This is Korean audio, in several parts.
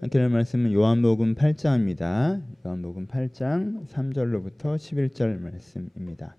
함께 할 말씀은 요한복음 8장입니다. 요한복음 8장 3절로부터 11절 말씀입니다.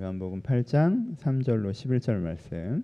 요한복음 8장 3절로 11절 말씀.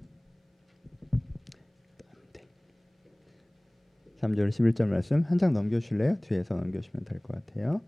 3절 11절 말씀 한 장 넘겨 주실래요? 뒤에서 넘겨 주시면 될 것 같아요.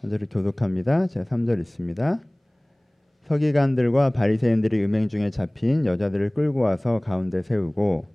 한 절을 교독합니다. 제가 3절 있습니다. 서기관들과 바리새인들이 음행 중에 잡힌 여자들을 끌고 와서 가운데 세우고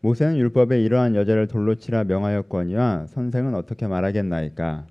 모세는 율법에 이러한 여자를 돌로 치라 명하였거니와 선생은 어떻게 말하겠나이까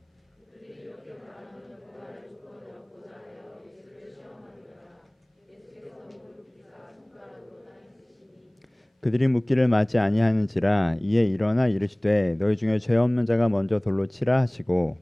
그들이 묻기를 맞지 아니하는지라 이에 일어나 이르시되 너희 중에 죄 없는 자가 먼저 돌로 치라 하시고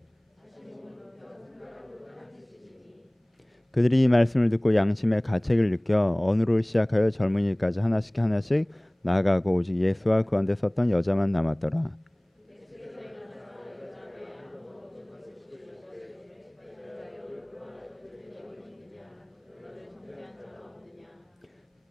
그들이 이 말씀을 듣고 양심의 가책을 느껴 어느로 시작하여 젊은이까지 하나씩 하나씩 나아가고 오직 예수와 그 안에 섰던 여자만 남았더라.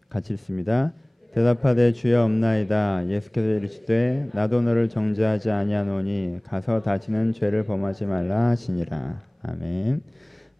같이 읽습니다. 대답하되 주여 없나이다. 예수께서 이르시되 나도 너를 정죄하지 아니하노니 가서 다시는 죄를 범하지 말라 하시니라. 아멘.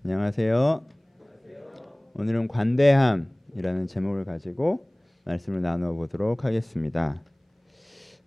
안녕하세요. 오늘은 관대함이라는 제목을 가지고 말씀을 나누어 보도록 하겠습니다.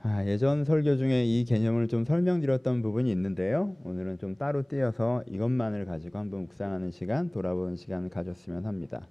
아, 예전 설교 중에 이 개념을 좀 설명드렸던 부분이 있는데요. 오늘은 좀 따로 띄어서 이것만을 가지고 한번 묵상하는 시간, 돌아보는 시간을 가졌으면 합니다.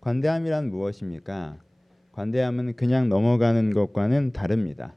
관대함이란 무엇입니까? 관대함은 그냥 넘어가는 것과는 다릅니다.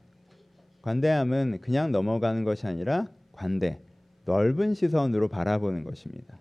관대함은 그냥 넘어가는 것이 아니라 관대, 넓은 시선으로 바라보는 것입니다.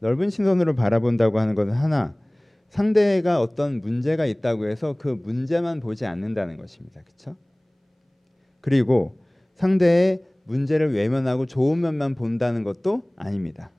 넓은 시선으로 바라본다고 하는 것은 하나 상대가 어떤 문제가 있다고 해서 그 문제만 보지 않는다는 것입니다. 그렇죠? 그리고 상대의 문제를 외면하고 좋은 면만 본다는 것도 아닙니다.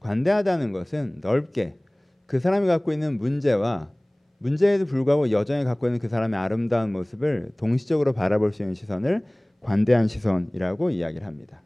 관대하다는 것은 넓게 그 사람이 갖고 있는 문제와 문제에도 불구하고 여전히 갖고 있는 그 사람의 아름다운 모습을 동시적으로 바라볼 수 있는 시선을 관대한 시선이라고 이야기를 합니다.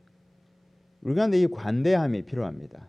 우리가 이 관대함이 필요합니다.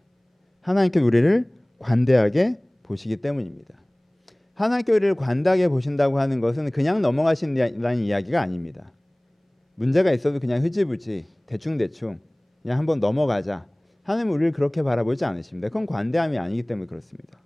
하나님께 우리를 관대하게 보시기 때문입니다. 하나님께 우리를 관대하게 보신다고 하는 것은 그냥 넘어가신다는 이야기가 아닙니다. 문제가 있어도 그냥 흐지부지 대충대충 그냥 한번 넘어가자. 하나님은 우리를 그렇게 바라보지 않으십니다. 그건 관대함이 아니기 때문에 그렇습니다.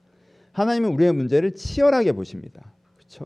하나님은 우리의 문제를 치열하게 보십니다. 그렇죠?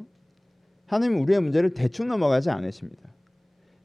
하나님은 우리의 문제를 대충 넘어가지 않으십니다.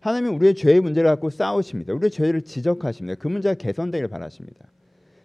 하나님은 우리의 죄의 문제를 갖고 싸우십니다. 우리의 죄를 지적하십니다. 그 문제가 개선되길 바라십니다.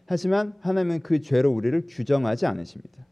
하지만 하나님은 그 죄로 우리를 규정하지 않으십니다.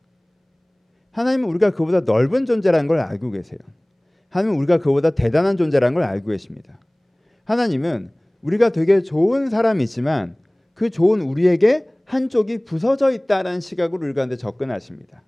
하나님은 우리가 그보다 넓은 존재라는 걸 알고 계세요. 하나님은 우리가 그보다 대단한 존재라는 걸 알고 계십니다. 하나님은 우리가 되게 좋은 사람이지만 그 좋은 우리에게 한쪽이 부서져 있다라는 시각으로 가운데 접근하십니다.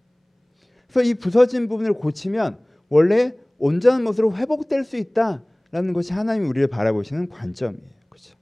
그래서 이 부서진 부분을 고치면 원래 온전한 모습으로 회복될 수 있다라는 것이 하나님이 우리를 바라보시는 관점이에요. 그렇죠?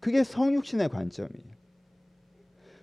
그게 성육신의 관점이에요.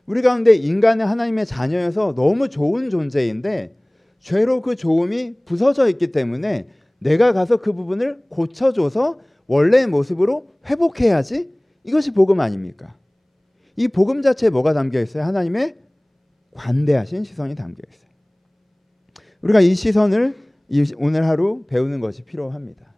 우리 가운데 인간의 하나님의 자녀여서 너무 좋은 존재인데 죄로 그 좋음이 부서져 있기 때문에 내가 가서 그 부분을 고쳐줘서 원래의 모습으로 회복해야지 이것이 복음 아닙니까? 이 복음 자체에 뭐가 담겨 있어요? 하나님의 관대하신 시선이 담겨 있어요. 우리가 이 시선을 오늘 하루 배우는 것이 필요합니다.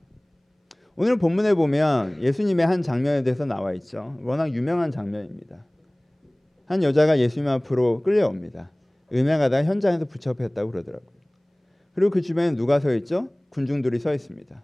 오늘 본문에 보면 예수님의 한 장면에 대해서 나와 있죠. 워낙 유명한 장면입니다. 한 여자가 예수님 앞으로 끌려옵니다. 음행하다 현장에서 붙잡혔다고 그러더라고요. 그리고 그 주변에 누가 서 있죠? 군중들이 서 있습니다.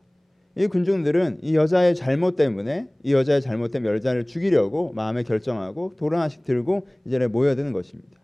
이 군중들은 이 여자의 잘못 때문에 이 여자의 잘못 때문에 여자를 죽이려고 마음에 결정하고 돌 하나씩 들고 이 자리에 모여드는 것입니다.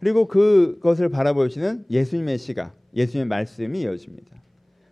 그리고 그것을 바라보시는 예수님의 시각, 예수님의 말씀이 이어집니다.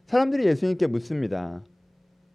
사람들이 예수님께 묻습니다.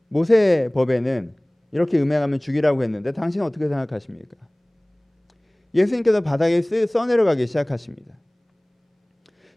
모세 법에는 이렇게 음행하면 죽이라고 했는데 당신은 어떻게 생각하십니까? 예수님께서 바닥에 써내려가기 시작하십니다.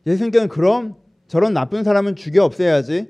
예수님께서는 그럼 저런 나쁜 사람은 죽여 없애야지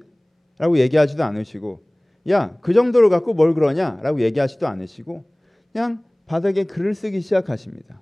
라고 얘기하지도 않으시고 야 그 정도로 갖고 뭘 그러냐 라고 얘기하지도 않으시고 그냥 바닥에 글을 쓰기 시작하십니다.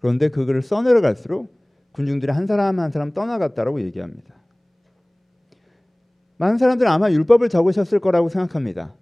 그런데 그 글을 써내려갈수록 군중들이 한 사람 한 사람 떠나갔다라고 얘기합니다. 많은 사람들은 아마 율법을 적으셨을 거라고 생각합니다.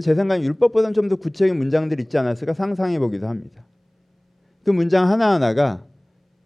제 생각엔 율법보다는 좀 더 구체적인 문장들이 있지 않았을까 상상해 보기도 합니다. 그 문장 하나하나가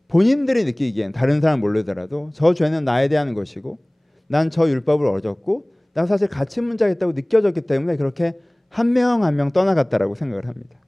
본인들이 느끼기엔 다른 사람 모르더라도 저 죄는 나에 대한 것이고 난 저 율법을 어졌고 난 사실 가치 문제가 있다고 느껴졌기 때문에 그렇게 한명 한명 떠나갔다라고 생각을 합니다.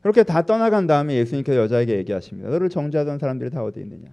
그렇게 다 떠나간 다음에 예수님께서 여자에게 얘기하십니다. 너를 정죄하던 사람들이 다 어디 있느냐?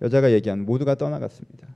여자가 얘기한 모두가 떠나갔습니다.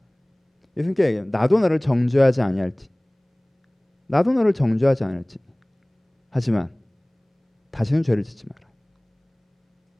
예수님께 얘기해요. 나도 너를 정죄하지 아니할지. 나도 너를 정죄하지 않을지. 하지만 다시는 죄를 짓지 마라.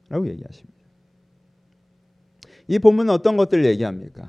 라고 얘기하십니다. 이 본문은 어떤 것들을 얘기합니까?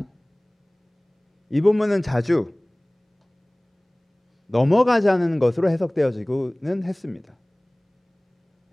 이 본문은 자주 넘어가자는 것으로 해석되어지고는 했습니다.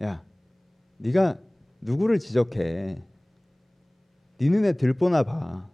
야, 네가 누구를 지적해? 네 눈에 들보나 봐.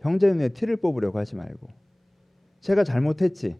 형제 눈에 티를 뽑으려고 하지 말고. 제가 잘못했지.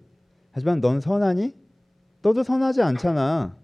하지만 넌 선하니? 너도 선하지 않잖아.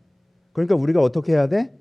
그러니까 우리가 어떻게 해야 돼?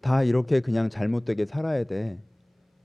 다 이렇게 그냥 잘못되게 살아야 돼.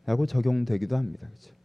라고 적용되기도 합니다. 그렇죠?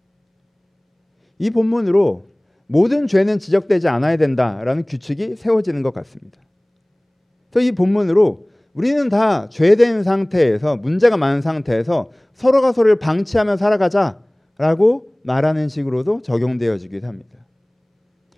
이 본문으로 모든 죄는 지적되지 않아야 된다라는 규칙이 세워지는 것 같습니다. 그래서 이 본문으로 우리는 다 죄된 상태에서 문제가 많은 상태에서 서로가 서로를 방치하며 살아가자라고 말하는 식으로도 적용되어지기도 합니다.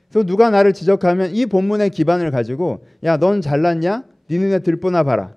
그래서 누가 나를 지적하면 이 본문의 기반을 가지고 야 넌 잘났냐? 네 눈에 들보나 봐라.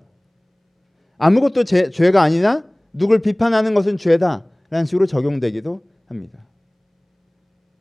아무것도 죄, 죄가 아니나 누굴 비판하는 것은 죄다 라는 식으로 적용되기도 합니다.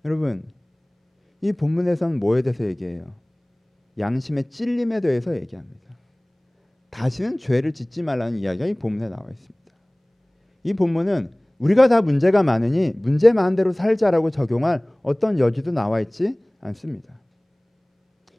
여러분 이 본문에서는 뭐에 대해서 얘기해요? 양심의 찔림에 대해서 얘기합니다. 다시는 죄를 짓지 말라는 이야기가 이 본문에 나와 있습니다. 이 본문은 우리가 다 문제가 많으니 문제 많은 대로 살자라고 적용할 어떤 여지도 나와 있지 않습니다.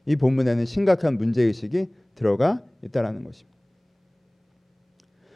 이 본문에는 심각한 문제 의식이 들어가 있다라는 것입니다.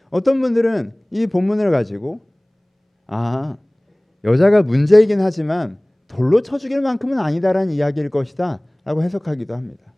어떤 분들은 이 본문을 가지고 아 여자가 문제이긴 하지만 돌로 쳐 죽일 만큼은 아니다라는 이야기일 것이다 라고 해석하기도 합니다.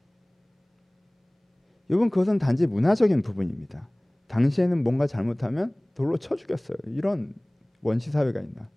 이건 그것은 단지 문화적인 부분입니다. 당시에는 뭔가 잘못하면 돌로 쳐 죽였어요. 이런 원시 사회가 있나?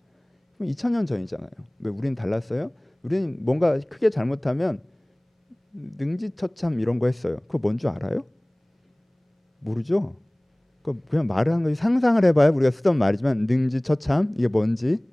2000년 전이잖아요. 왜 우리는 달랐어요? 우리는 뭔가 크게 잘못하면 능지처참 이런 거 했어요. 그거 뭔 줄 알아요? 모르죠. 그 그냥 말을 한 거지 상상을 해봐야 우리가 쓰던 말이지만 능지처참 이게 뭔지.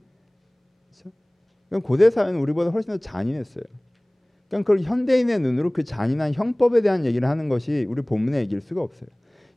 그렇죠? 고대 사회는 우리보다 훨씬 더 잔인했어요. 그러니까 그걸 현대인의 눈으로 그 잔인한 형법에 대한 얘기를 하는 것이 우리 본문의 얘기일 수가 없어요.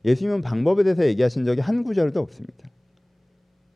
예수님은 방법에 대해서 얘기하신 적이 한 구절도 없습니다.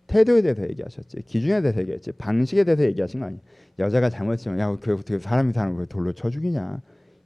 태도에 대해서 얘기하셨지, 기준에 대해서 얘기했지, 방식에 대해서 얘기하신 거 아니에요. 여자가 잘못했으면 야, 그 어떻게 사람이 사는 걸 돌로 쳐 죽이냐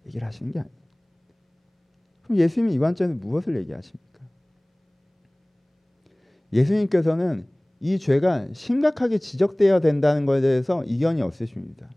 얘기를 하시는 게 아니에요. 그럼 예수님이 이 관점에서 무엇을 얘기하십니까? 예수님께서는 이 죄가 심각하게 지적되어야 된다는 것에 대해서 이견이 없으십니다.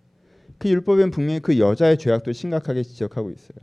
그 율법엔 분명히 그 여자의 죄악도 심각하게 지적하고 있어요.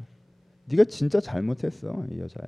네가 진짜 잘못했어, 이 여자야.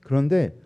그런데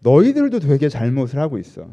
너희들도 되게 잘못을 하고 있어.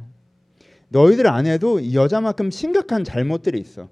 너희들 안에도 이 여자만큼 심각한 잘못들이 있어.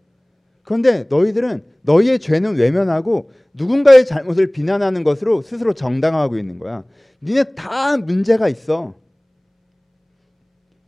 그런데 너희들은 너희의 죄는 외면하고 누군가의 잘못을 비난하는 것으로 스스로 정당화하고 있는 거야. 니네 다 문제가 있어.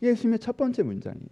예수님의 첫 번째 문장이에요.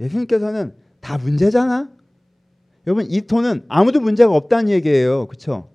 예수님께서는 다 문제잖아. 여러분 이 톤은 아무도 문제가 없다는 얘기예요. 그렇죠?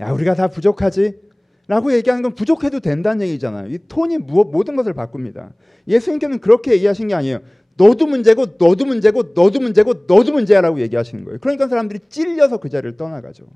야 우리가 다 부족하지. 라고 얘기하는 건 부족해도 된다는 얘기잖아요. 이 톤이 무엇, 모든 것을 바꿉니다. 예수님께는 그렇게 얘기하신 게 아니에요. 너도 문제고 너도 문제고 너도 문제고 너도 문제야라고 얘기하시는 거예요. 그러니까 사람들이 찔려서 그 자리를 떠나가죠.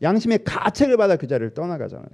양심의 가책을 받아 그 자리를 떠나가잖아요.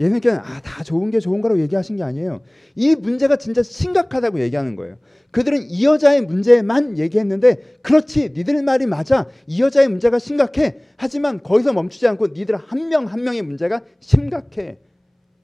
예수님께는 아, 다 좋은 게 좋은 거라고 얘기하신 게 아니에요. 이 문제가 진짜 심각하다고 얘기하는 거예요. 그들은 이 여자의 문제만 얘기했는데 그렇지 니들 말이 맞아. 이 여자의 문제가 심각해. 하지만 거기서 멈추지 않고 니들 한 명한 한 명의 문제가 심각해.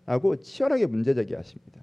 라고 치열하게 문제 제기하십니다.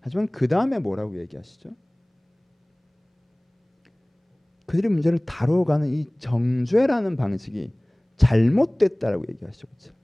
하지만 그 다음에 뭐라고 얘기하시죠? 그들이 문제를 다뤄가는 이 정죄라는 방식이 잘못됐다라고 얘기하시죠. 그렇죠?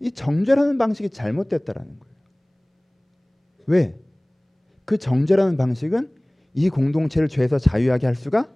이 정죄라는 방식이 잘못됐다라는 거예요. 왜? 그 정죄라는 방식은 이 공동체를 죄에서 자유하게 할 수가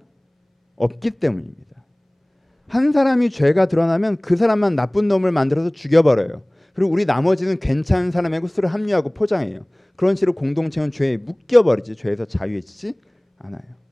없기 때문입니다. 한 사람이 죄가 드러나면 그 사람만 나쁜 놈을 만들어서 죽여버려요. 그리고 우리 나머지는 괜찮은 사람의 구스를 합리하고 포장해요. 그런 식으로 공동체는 죄에 묶여버리지 죄에서 자유해지지 않아요.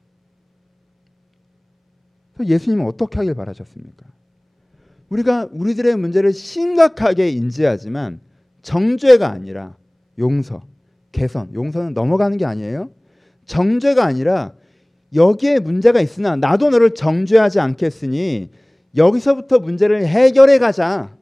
예수님은 어떻게 하길 바라셨습니까? 우리가 우리들의 문제를 심각하게 인지하지만 정죄가 아니라 용서, 개선, 용서는 넘어가는 게 아니에요. 정죄가 아니라 여기에 문제가 있으나 나도 너를 정죄하지 않겠으니 여기서부터 문제를 해결해 가자.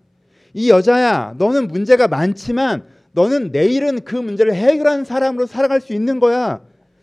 이 여자야, 너는 문제가 많지만 너는 내일은 그 문제를 해결한 사람으로 살아갈 수 있는 거야.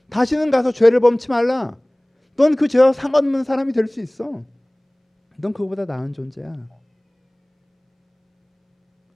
다시는 가서 죄를 범치 말라. 넌 그 죄와 상관없는 사람이 될 수 있어. 넌 그거보다 나은 존재야.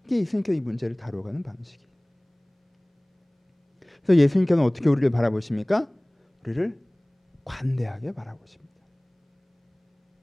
이게 예수님께서 이 문제를 다뤄가는 방식이. 그래서 예수님께서는 어떻게 우리를 바라보십니까? 우리를 관대하게 바라보십니다.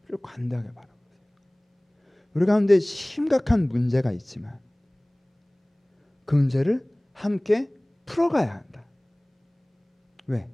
우리를 관대하게 바라보세요. 우리 가운데 심각한 문제가 있지만 그 문제를 함께 풀어가야 한다. 왜?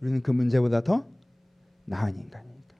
우리는 그 문제보다 더 나은 인간이니까.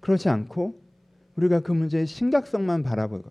그렇지 않고 우리가 그 문제의 심각성만 바라보고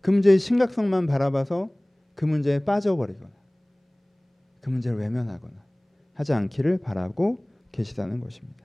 그 문제의 심각성만 바라봐서 그 문제에 빠져버리거나 그 문제를 외면하거나 하지 않기를 바라고 계시다는 것입니다.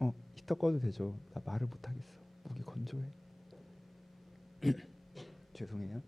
어, 히터 꺼도 되죠? 나 말을 못하겠어. 목이 건조해. 죄송해요.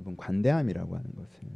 여러분 관대함이라고 하는 것은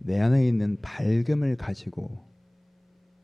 내 안에 있는 밝음을 가지고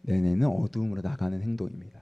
내 안에는 어두움으로 나가는 행동입니다.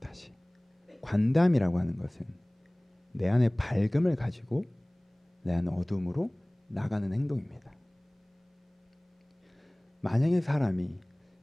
다시 관담이라고 하는 것은 내 안에 밝음을 가지고 내 안에 어두움으로 나가는 행동입니다. 만약에 사람이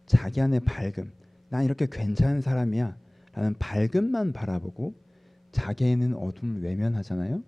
자기 안에 밝음, 난 이렇게 괜찮은 사람이야 라는 밝음만 바라보고 자기에는 어둠을 외면하잖아요.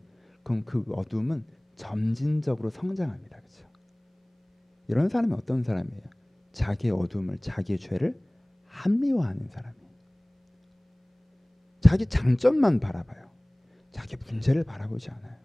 그럼 그 어둠은 점진적으로 성장합니다. 그렇죠? 이런 사람이 어떤 사람이에요? 자기의 어둠을 자기의 죄를 합리화하는 사람이에요. 자기 장점만 바라봐요. 자기 문제를 바라보지 않아요.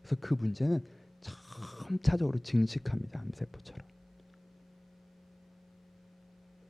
그래서 그 문제는 점차적으로 증식합니다. 암세포처럼.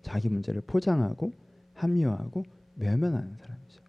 자기 문제를 포장하고 합리화하고 외면하는 사람이죠.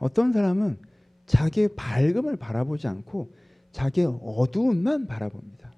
어떤 사람은 자기의 밝음을 바라보지 않고 자기의 어두움만 바라봅니다.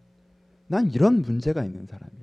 난 이런 문제가 있는 사람이야.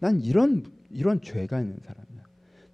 난 이런 이런 죄가 있는 사람이야.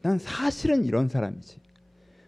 난 사실은 이런 사람이지.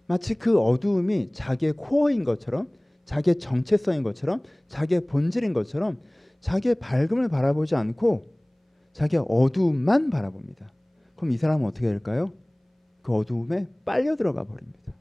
마치 그 어두움이 자기의 코어인 것처럼 자기의 정체성인 것처럼 자기의 본질인 것처럼 자기의 밝음을 바라보지 않고 자기의 어두움만 바라봅니다. 그럼 이 사람은 어떻게 될까요? 그 어두움에 빨려 들어가 버립니다.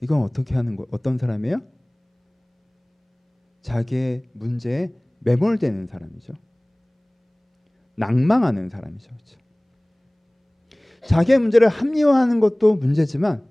이건 어떻게 하는 거? 어떤 사람이에요? 자기의 문제에 매몰되는 사람이죠. 낭망하는 사람이죠. 그렇죠? 자기의 문제를 합리화하는 것도 문제지만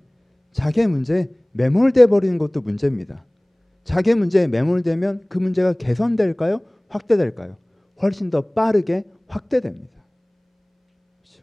자기의 문제에 매몰돼 버리는 것도 문제입니다. 자기의 문제에 매몰되면 그 문제가 개선될까요? 확대될까요? 훨씬 더 빠르게 확대됩니다. 그렇죠?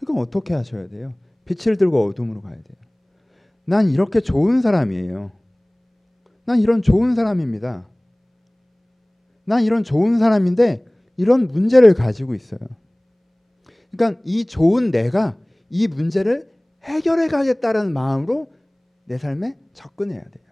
그럼 어떻게 하셔야 돼요? 빛을 들고 어둠으로 가야 돼요. 난 이렇게 좋은 사람이에요. 난 이런 좋은 사람입니다. 난 이런 좋은 사람인데 이런 문제를 가지고 있어요. 그러니까 이 좋은 내가 이 문제를 해결해 가겠다는 마음으로 내 삶에 접근해야 돼요.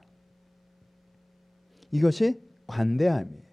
이것이 관대함이에요.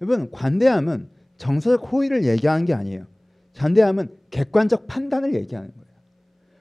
여러분, 관대함은 정서적 호의를 얘기하는 게 아니에요. 관대함은 객관적 판단을 얘기하는 거예요.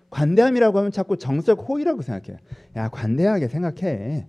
관대함이라고 하면 자꾸 정서적 호의라고 생각해요. 야, 관대하게 생각해.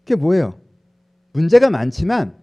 그게 뭐예요? 문제가 많지만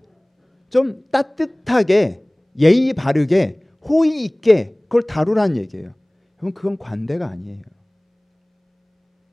좀 따뜻하게 예의 바르게 호의 있게 그걸 다루라는 얘기예요. 그럼 그건 관대가 아니에요.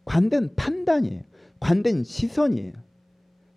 관대는 판단이에요. 관대는 시선이에요.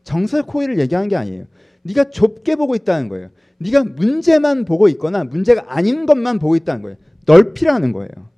정서적 호의를 얘기하는 게 아니에요. 네가 좁게 보고 있다는 거예요. 네가 문제만 보고 있거나 문제가 아닌 것만 보고 있다는 거예요. 넓히라는 거예요.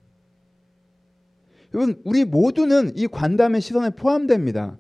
여러분 우리 모두는 이 관담의 시선에 포함됩니다.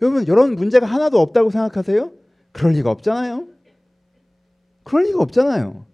여러분 이런 문제가 하나도 없다고 생각하세요? 그럴 리가 없잖아요. 그럴 리가 없잖아요.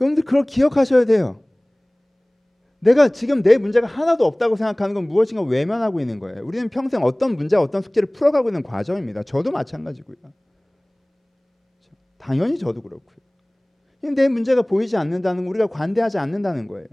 여러분들 그걸 기억하셔야 돼요. 내가 지금 내 문제가 하나도 없다고 생각하는 건 무엇인가 외면하고 있는 거예요. 우리는 평생 어떤 문제와 어떤 숙제를 풀어가고 있는 과정입니다. 저도 마찬가지고요. 당연히 저도 그렇고요. 내 문제가 보이지 않는다는 우리가 관대하지 않는다는 거예요.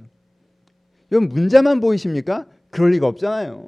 이건 문제만 보이십니까? 그럴 리가 없잖아요.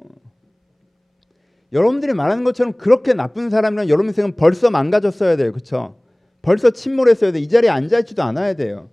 여러분들이 말하는 것처럼 그렇게 나쁜 사람이란 여러분 인생은 벌써 망가졌어야 돼요. 그렇죠? 벌써 침몰했어야 돼. 이 자리에 앉아 있지도 않아야 돼요.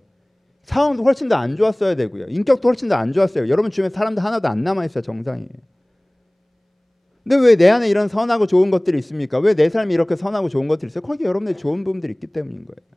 상황도 훨씬 더 안 좋았어야 되고요. 인격도 훨씬 더 안 좋았어요. 여러분 주변에 사람도 하나도 안 남아 있어요. 정상이에요. 근데 왜 내 안에 이런 선하고 좋은 것들이 있습니까? 왜 내 삶이 이렇게 선하고 좋은 것들이 있어요? 거기 여러분들 좋은 부분들이 있기 때문인 거예요.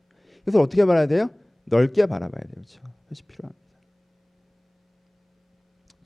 그래서 어떻게 바라야 돼요? 넓게 바라봐야 돼요. 그렇죠? 그것이 필요합니다.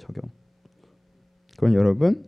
적용. 그건 여러분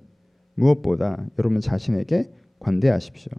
무엇보다 여러분 자신에게 관대하십시오.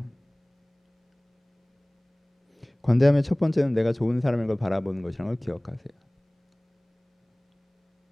관대함의 첫 번째는 내가 좋은 사람인 걸 바라보는 것이라는 걸 기억하세요.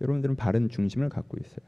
여러분들은 바른 중심을 갖고 있어요.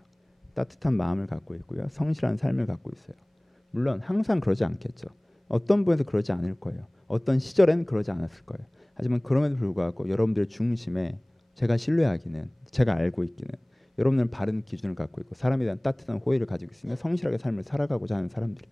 따뜻한 마음을 갖고 있고요. 성실한 삶을 갖고 있어요. 물론 항상 그러지 않겠죠. 어떤 부분에서 그러지 않을 거예요. 어떤 시절엔 그러지 않았을 거예요. 하지만 그럼에도 불구하고 여러분들의 중심에 제가 신뢰하기는 제가 알고 있기는 여러분들은 바른 기준을 갖고 있고 사람에 대한 따뜻한 호의를 가지고 있으며 성실하게 삶을 살아가고자 하는 사람들이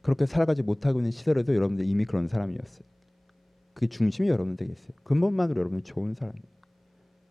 그렇게 살아가지 못하고 있는 시절에도 여러분들 이미 그런 사람이었어요. 그 중심이 여러분 되겠어요. 근본만으로 여러분은 좋은 사람이에요.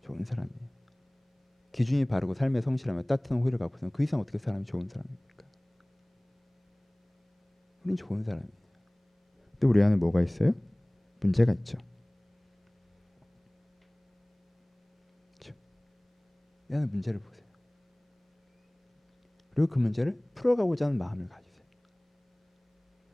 좋은 사람이에요. 기준이 바르고 삶의 성실하며 따뜻한 호의를 갖고 있으면 그 이상 어떻게 사람이 좋은 사람입니까? 우리는 좋은 사람이에요. 근데 우리 안에 뭐가 있어요? 문제가 있죠. 이 안에 문제를 보세요. 그리고 그 문제를 풀어가고자 하는 마음을 가지세요.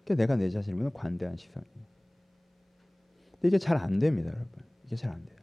그러니까 내가 내 자신을 보는 관대한 시선이에요. 근데 이게 잘 안 됩니다, 여러분. 이게 잘 안 돼요.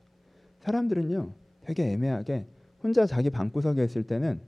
사람들은요, 되게 애매하게 혼자 자기 방구석에 있을 때는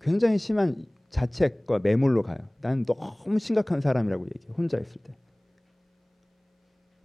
굉장히 심한 자책과 매몰로 가요. 나는 너무 심각한 사람이라고 얘기해. 혼자 있을 때.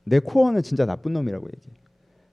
내 코어는 진짜 나쁜 놈이라고 얘기해.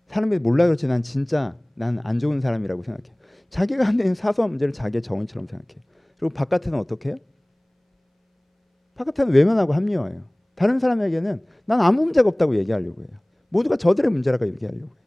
사람들이 몰라 그렇지 난 진짜 난 안 좋은 사람이라고 생각해. 자기가 하는 사소한 문제를 자기의 정의처럼 생각해. 그리고 바깥에는 어떻게 해요? 바깥에는 외면하고 합리화해요. 다른 사람에게는 난 아무 문제가 없다고 얘기하려고 해요. 모두가 저들의 문제라고 얘기하려고 해요.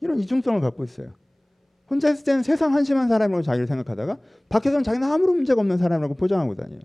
이런 이중성을 갖고 있어요. 혼자 있을 때는 세상 한심한 사람이라고 자기를 생각하다가 밖에서는 자기는 아무런 문제가 없는 사람이라고 포장하고 다녀요.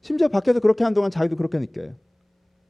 심지어 밖에서 그렇게 한 동안 자기도 그렇게 느껴요.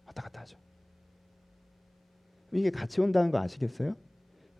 왔다 갔다 하죠. 이게 같이 온다는 거 아시겠어요?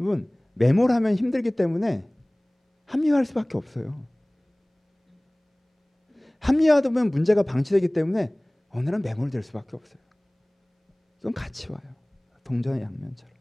여러분 매몰하면 힘들기 때문에 합리화할 수밖에 없어요. 합리화하다 보면 문제가 방치되기 때문에 어느 날 매몰될 수밖에 없어요. 좀 같이 와요. 동전의 양면처럼.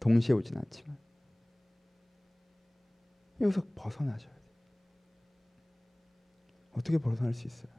동시에 오진 않지만. 여기서 벗어나셔야 돼요. 어떻게 벗어날 수 있어요?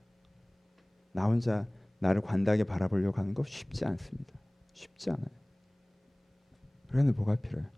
나 혼자 나를 관대하게 바라보려고 하는 거 쉽지 않습니다. 쉽지 않아요. 그러면 뭐가 필요해요?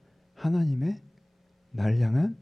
하나님의 날 향한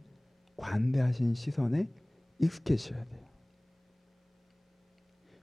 관대하신 시선에 익숙해져야 돼요.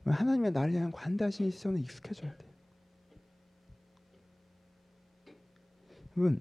하나님의 날 향한 관대하신 시선에 익숙해져야 돼요. 여러분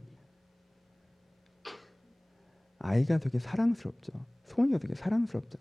아이가 되게 사랑스럽죠. 소은이가 되게 사랑스럽죠.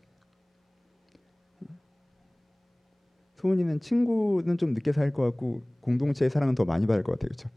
소은이는 친구는 좀 늦게 살 것 같고 공동체의 사랑은 더 많이 받을 것 같아요. 그렇죠?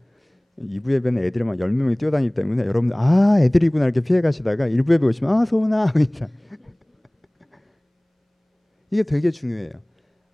2부 예배는 애들이 막 10명이 뛰어다니기 때문에 여러분들 아 애들이구나 이렇게 피해 가시다가 1부 예배 오시면 아 소은아 이게 되게 중요해요.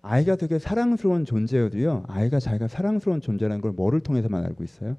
아이가 되게 사랑스러운 존재여도요. 아이가 자기가 사랑스러운 존재라는 걸 뭐를 통해서만 알고 있어요?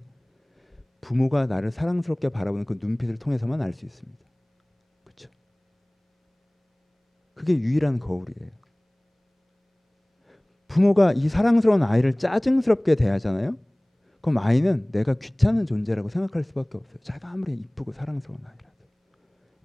부모가 나를 사랑스럽게 바라보는 그 눈빛을 통해서만 알 수 있습니다. 그렇죠? 그게 유일한 거울이에요. 부모가 이 사랑스러운 아이를 짜증스럽게 대하잖아요. 그럼 아이는 내가 귀찮은 존재라고 생각할 수밖에 없어요. 자기가 아무리 이쁘고 사랑스러운 아이라도.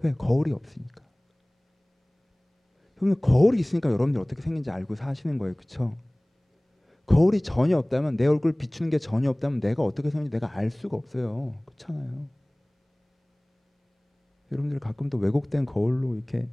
왜? 거울이 없으니까. 그러면 거울이 있으니까 여러분들 어떻게 생긴지 알고 사시는 거예요. 그렇죠? 거울이 전혀 없다면 내 얼굴 비추는 게 전혀 없다면 내가 어떻게 생긴지 내가 알 수가 없어요. 그렇잖아요. 여러분들 가끔 또 왜곡된 거울로 이렇게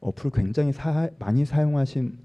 어플 굉장히 사, 많이 사용하신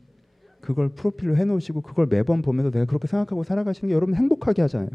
그걸 프로필로 해놓으시고 그걸 매번 보면서 내가 그렇게 생각하고 살아가시는 게 여러분 행복하게 하잖아요.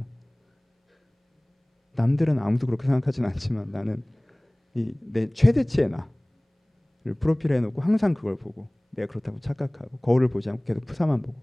남들은 아무도 그렇게 생각하진 않지만 나는 이 내 최대치의 나를 프로필에 해놓고 항상 그걸 보고 내가 그렇다고 착각하고 거울을 보지 않고 계속 푸사만 보고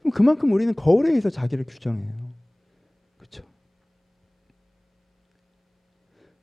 그럼 그만큼 우리는 거울에 의해서 자기를 규정해요.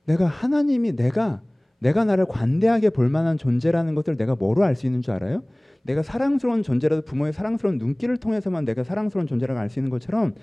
내가 하나님이 내가 내가 나를 관대하게 볼 만한 존재라는 것을 내가 뭐로 알 수 있는 줄 알아요? 내가 사랑스러운 존재라도 부모의 사랑스러운 눈길을 통해서만 내가 사랑스러운 존재라고 알 수 있는 것처럼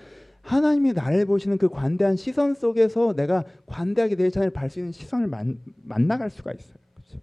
하나님이 나를 보시는 그 관대한 시선 속에서 내가 관대하게 내 자신을 볼 수 있는 시선을 만, 만나갈 수가 있어요. 그렇죠?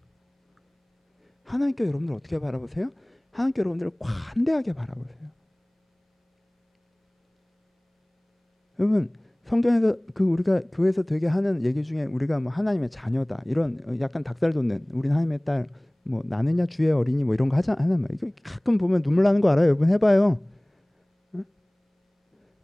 하나님께 여러분들 어떻게 바라보세요? 하나님께 여러분들을 관대하게 바라보세요. 여러분 성경에서 그 우리가 교회에서 되게 하는 얘기 중에 우리가 뭐 하나님의 자녀다 이런 약간 닭살 돋는 우리 하나님의 딸 뭐 나는야 주의 어린이 뭐 이런 거 하자 하는 말. 이거 가끔 보면 눈물 나는 거 알아요? 여러분 해봐요.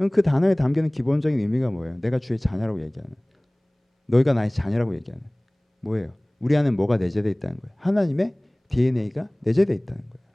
응? 그 단어에 담기는 기본적인 의미가 뭐예요? 내가 주의 자녀라고 얘기하는. 너희가 나의 자녀라고 얘기하는. 뭐예요? 우리 안에 뭐가 내재되어 있다는 거예요? 하나님의 DNA가 내재되어 있다는 거예요.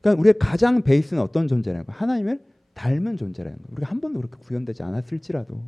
그러니까 우리의 가장 베이스는 어떤 거예요 하나님을 닮은 존재라는 거예요. 우리가 한 번도 그렇게 구현되지 않았을지라도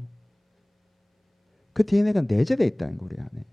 그 DNA가 내재되어 있다는 거 우리 안에.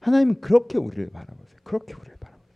하나님은 그렇게 우리를 바라보세요. 그렇게 우리를 바라보세요.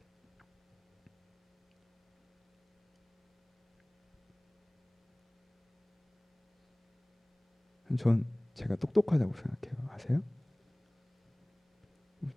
전 제가 똑똑하다고 생각해요. 아세요?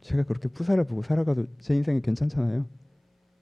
제가 그렇게 푸사를 보고 살아가도 제 인생이 괜찮잖아요.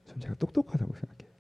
전 제가 똑똑하다고 생각해요.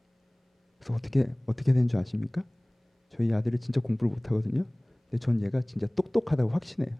그래서 어떻게 어떻게 된 줄 아십니까? 저희 아들이 진짜 공부를 못 하거든요. 근데 전 얘가 진짜 똑똑하다고 확신해요.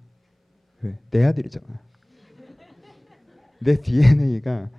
왜? 내 아들이잖아. 내 DNA가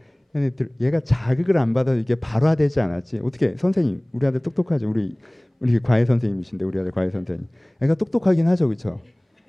얘가 자극을 안 받아도 이게 발화되지 않았지. 어떻게 선생님 우리 아들 똑똑하죠. 우리 우리 과외 선생님이신데 우리 아들 과외 선생님. 애가 똑똑하긴 하죠, 그렇죠?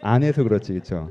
안에서 그렇지, 그렇죠?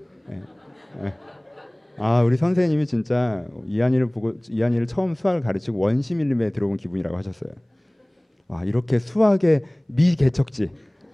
아 우리 선생님이 진짜 이한이를 보고 이한이를 처음 수학을 가르치고 원시 밀림에 들어온 기분이라고 하셨어요. 와 이렇게 수학의 미개척지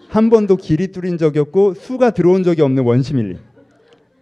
한 번도 길이 뚫린 적이 없고 수가 들어온 적이 없는 원시밀림.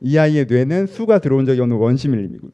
이 아이의 뇌는 수가 들어온 적이 없는 원시밀림이구나.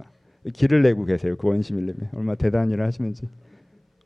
길을 내고 계세요 그 원시밀림에 얼마 대단한 일을 하시는지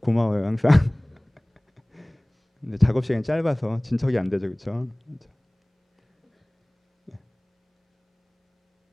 고마워요 항상. 근데 작업 시간이 짧아서 진척이 안 되죠, 그렇죠?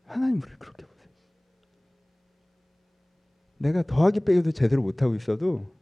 하나님 우리를 그렇게 보세요. 내가 더하기 빼기도 제대로 못 하고 있어도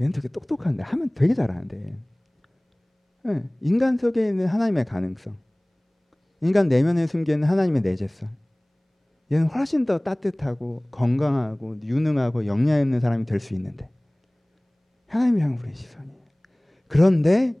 얘는 되게 똑똑한데 하면 되게 잘하는데. 네, 인간 속에 있는 하나님의 가능성. 인간 내면에 숨겨 있는 하나님의 내재성. 얘는 훨씬 더 따뜻하고 건강하고 유능하고 영향 있는 사람이 될 수 있는데. 하나님이 향 우리의 시선이에요. 그런데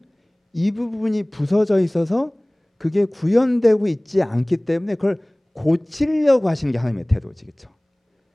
이 부분이 부서져 있어서 그게 구현되고 있지 않기 때문에 그걸 고치려고 하시는 게 하나님의 태도지 그렇죠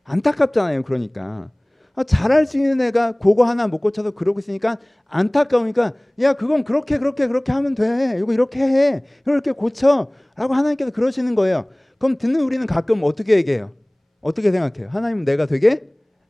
안타깝잖아요 그러니까. 아, 잘할 수 있는 애가 그거 하나 못 고쳐서 그러고 있으니까 안타까우니까 야 그건 그렇게 그렇게 그렇게 하면 돼. 이거 이렇게 해. 이렇게 고쳐라고 하나님께서 그러시는 거예요. 그럼 듣는 우리는 가끔 어떻게 얘기해요? 어떻게 생각해요? 하나님은 내가 되게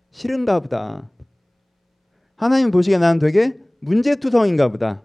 싫은가 보다. 하나님 보시기에 나는 되게 문제투성인가 보다.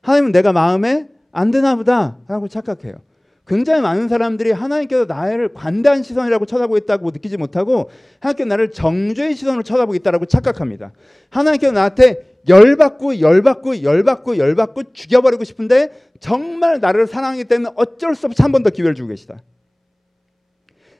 하나님은 내가 마음에 안 드나 보다. 라고 착각해요 굉장히 많은 사람들이 하나님께서 나를 관대한 시선이라고 쳐다보고 있다고 느끼지 못하고 하나님께서 나를 정죄의 시선으로 쳐다보고 있다고 착각합니다. 하나님께서 나한테 열받고 열받고 열받고 열받고 죽여버리고 싶은데 정말 나를 사랑하기 때문에 어쩔 수 없이 한 번 더 기회를 주고 계시다.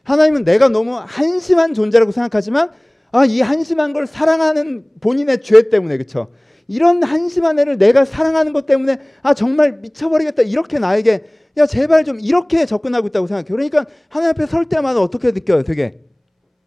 하나님은 내가 너무 한심한 존재라고 생각하지만 아, 이 한심한 걸 사랑하는 본인의 죄 때문에 그렇죠. 이런 한심한 애를 내가 사랑하는 것 때문에 아 정말 미쳐버리겠다 이렇게 나에게 야 제발 좀 이렇게 접근하고 있다고 생각해. 그러니까 하나님 앞에 설 때마다 어떻게 느껴요? 되게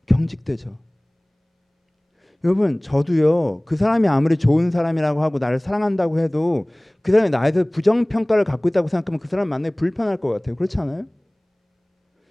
경직되죠. 여러분 저도요 그 사람이 아무리 좋은 사람이라고 하고 나를 사랑한다고 해도 그 사람이 나에 대해서 부정평가를 갖고 있다고 생각하면 그 사람 만나기 불편할 것 같아요. 그렇지 않아요?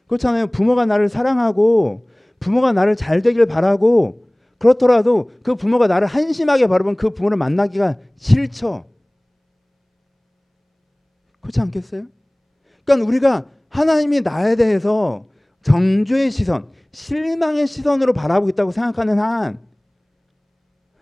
그렇잖아요. 부모가 나를 사랑하고 부모가 나를 잘 되길 바라고 그렇더라도 그 부모가 나를 한심하게 바라보면 그 부모를 만나기가 싫죠. 그렇지 않겠어요? 그러니까 우리가 하나님이 나에 대해서 정죄의 시선, 실망의 시선으로 바라보고 있다고 생각하는 한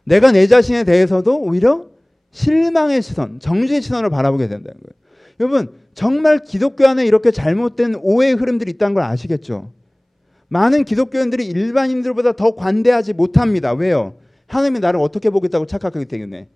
내가 내 자신에 대해서도 오히려 실망의 시선, 정죄의 시선으로 바라보게 된다는 거예요. 여러분, 정말 기독교 안에 이렇게 잘못된 오해의 흐름들이 있다는 걸 아시겠죠? 많은 기독교인들이 일반인들보다 더 관대하지 못합니다. 왜요? 하나님이 나를 어떻게 보겠다고 착각하기 때문에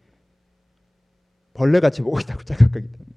벌레같이 보고 있다고 착각하기 때문에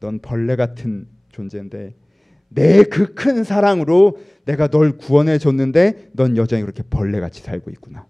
넌 벌레 같은 존재인데 내 그 큰 사랑으로 내가 널 구원해 줬는데 넌 여전히 그렇게 벌레 같이 살고 있구나.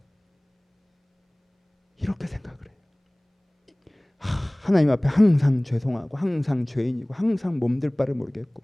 이렇게 생각을 해요. 하, 나님 앞에 항상 죄송하고 항상 죄인이고 항상 몸들 바를 모르겠고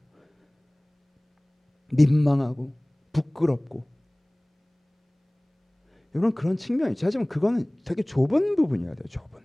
민망하고 부끄럽고 여러분 그런 측면이 있죠. 하지만 그거는 되게 좁은 부분이어야 돼요. 좁은.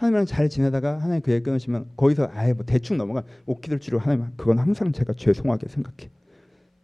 하나님이랑 잘 지내다가 하나님 그 얘기 끊으시면 거기서 아예 뭐 대충 넘어가 오키들 줄이고 하나님 그건 항상 제가 죄송하게 생각해.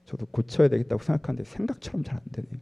저도 고쳐야 되겠다고 생각하는데 생각처럼 잘 안 되네요.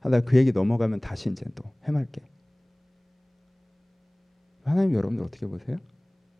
하다 그 얘기 넘어가면 다시 이제 또 해맑게. 하나님 여러분들 어떻게 보세요?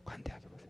관대하게 보세요.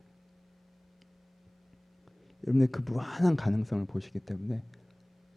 여러분들 그 무한한 가능성을 보시기 때문에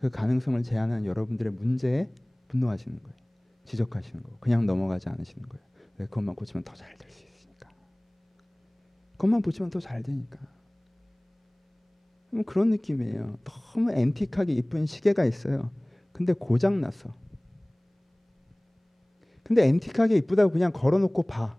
그 가능성을 제한하는 여러분들의 문제에 분노하시는 거예요. 지적하시는 거. 그냥 넘어가지 않으시는 거예요. 왜 그것만 고치면 더 잘 될 수 있으니까. 그것만 고치면 더잘 되니까. 그런 느낌이에요. 너무 앤틱하게 이쁜 시계가 있어요. 근데 고장 났어. 근데 앤틱하게 이쁘다고 그냥 걸어놓고 봐.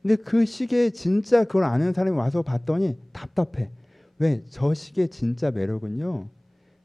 근데 그 시계 진짜 그걸 아는 사람이 와서 봤더니 답답해. 왜? 저 시계 진짜 매력은요.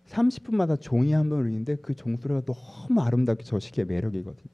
30분마다 종이 한 번 울리는데 그 종소리가 너무 아름답게 저 시계의 매력이거든요.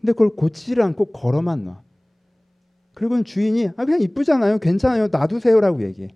근데 그걸 고치지 않고 걸어만 놔. 그리고 주인이 아 그냥 이쁘잖아요. 괜찮아요. 놔두세요라고 얘기해.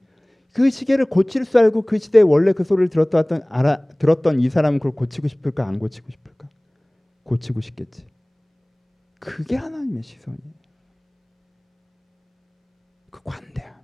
그 시계를 고칠 줄 알고 그 시대에 원래 그 소리를 들었던 알아 들었던 이 사람은 그걸 고치고 싶을까 안 고치고 싶을까? 고치고 싶겠지. 그게 하나님의 시선이에요. 그 관대함.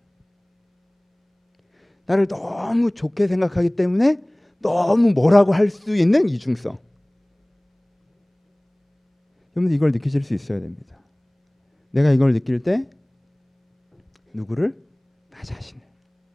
나를 너무 좋게 생각하기 때문에 너무 뭐라고 할 수 있는 이중성. 여러분 이걸 느끼실 수 있어야 됩니다. 내가 이걸 느낄 때 누구를 나 자신을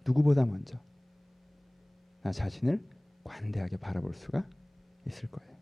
누구보다 먼저 나 자신을 관대하게 바라볼 수가 있을 거예요.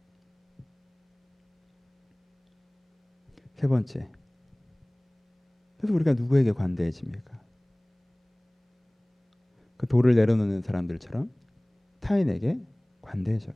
세 번째. 그래서 우리가 누구에게 관대해집니까? 그 돌을 내려놓는 사람들처럼 타인에게 관대해져야.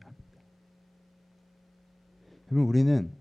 여러분 우리는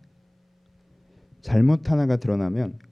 잘못 하나가 드러나면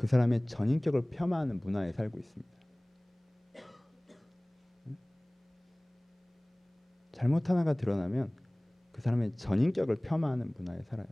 그 사람의 전인격을 폄하하는 문화에 살고 있습니다. 잘못 하나가 드러나면 그 사람의 전인격을 폄하하는 문화에 살아요.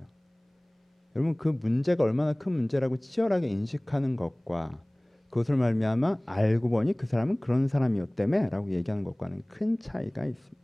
여러분 그 문제가 얼마나 큰 문제라고 치열하게 인식하는 것과 그것을 말미암아 알고 보니 그 사람은 그런 사람이었다며라고 얘기하는 것과는 큰 차이가 있습니다.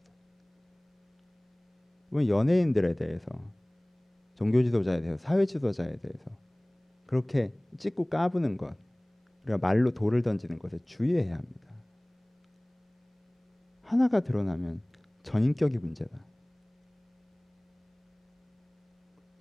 연예인들에 대해서 종교 지도자에 대해서 사회 지도자에 대해서 그렇게 찍고 까부는 것 우리가 말로 돌을 던지는 것에 주의해야 합니다. 하나가 드러나면 전인격이 문제다.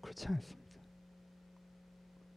그렇지 않습니다.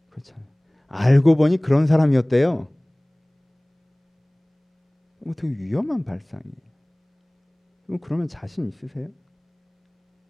그렇잖아요. 알고 보니 그런 사람이었대요. 뭐 되게 위험한 발상이에요. 그러면 자신 있으세요?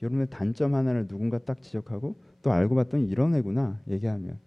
여러분의 단점 하나를 누군가 딱 지적하고 또 알고 봤더니 이런 애구나 얘기하면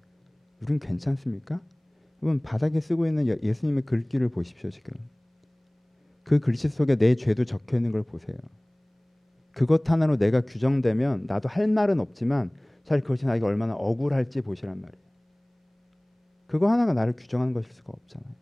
우린 괜찮습니까? 여러분 바닥에 쓰고 있는 예수님의 글귀를 보십시오 지금. 그 글씨 속에 내 죄도 적혀 있는 걸 보세요. 그것 하나로 내가 규정되면 나도 할 말은 없지만 사실 그것이 나에게 얼마나 억울할지 보시란 말이에요. 그거 하나가 나를 규정하는 것일 수가 없잖아요.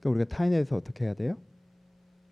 그러니까 우리가 타인에 대해서 어떻게 해야 돼요?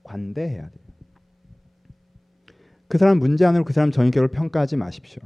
관대해야 돼요. 그 사람 문제 안으로 그 사람 전인격을 평가하지 마십시오.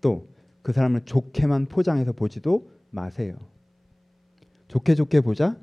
또 그 사람을 좋게만 포장해서 보지도 마세요. 좋게 좋게 보자.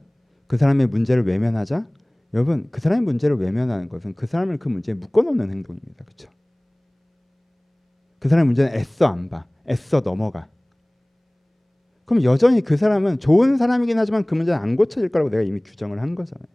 그 사람의 문제를 외면하자. 여러분 그 사람의 문제를 외면하는 것은 그 사람을 그 문제에 묶어놓는 행동입니다. 그렇죠? 그 사람의 문제는 애써 안 봐. 애써 넘어가. 그럼 여전히 그 사람은 좋은 사람이긴 하지만 그 문제는 안 고쳐질 거라고 내가 이미 규정을 한 거잖아요.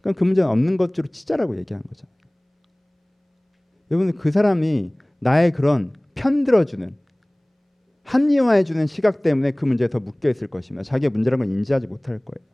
그럼 그 문제는 없는 것으로 치자라고 얘기한 거잖아요. 여러분 그 사람이 나의 그런 편들어주는 합리화해주는 시각 때문에 그 문제에 더 묶여 있을 것이며 자기의 문제라는 걸 인지하지 못할 거예요.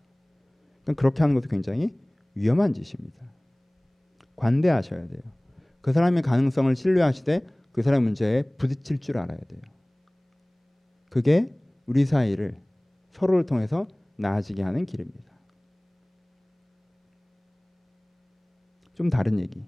그럼 그렇게 하는 것도 굉장히 위험한 짓입니다. 관대하셔야 돼요. 그 사람의 가능성을 신뢰하시되 그 사람의 문제에 부딪힐 줄 알아야 돼요. 그게 우리 사이를 서로를 통해서 나아지게 하는 길입니다. 좀 다른 얘기.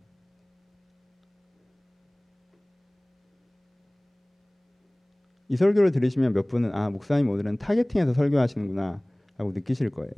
이 설교를 들으시면 몇 분은 아 목사님 오늘은 targeting해서 설교하시는구나 라고 느끼실 거예요.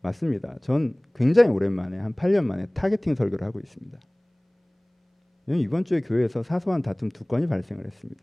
맞습니다. 전 굉장히 오랜만에 한 8년 만에 targeting 설교를 하고 있습니다. 이번 주에 교회에서 사소한 다툼 두 건이 발생을 했습니다.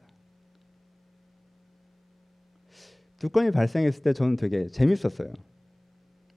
두 건이 발생했을 때 저는 되게 재밌었어요.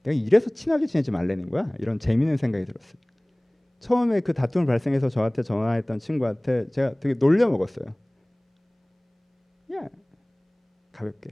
내가 이래서 친하게 지내지 말라는 거야. 이런 재미있는 생각이 들었어요. 처음에 그 다툼을 발생해서 저한테 전화했던 친구한테 제가 되게 놀려 먹었어요. 야 가볍게.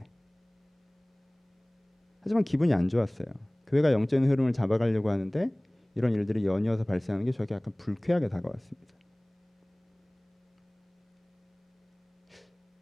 하지만 기분이 안 좋았어요. 교회가 영적인 흐름을 잡아가려고 하는데 이런 일들이 연이어서 발생하는 게 저에게 약간 불쾌하게 다가왔습니다.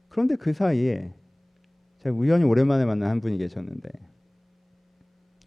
그런데 그 사이에 제가 우연히 오랜만에 만난 한 분이 계셨는데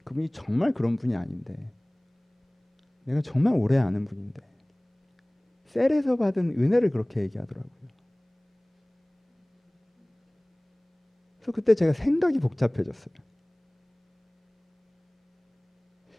그분이 정말 그런 분이 아닌데 내가 정말 오래 아는 분인데 셀에서 받은 은혜를 그렇게 얘기하더라고요. 그래서 그때 제가 생각이 복잡해졌어요.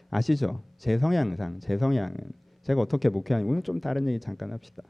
아시죠? 제 성향상 제 성향은 제가 어떻게 목회하는지 오늘 좀 다른 얘기 잠깐 합시다.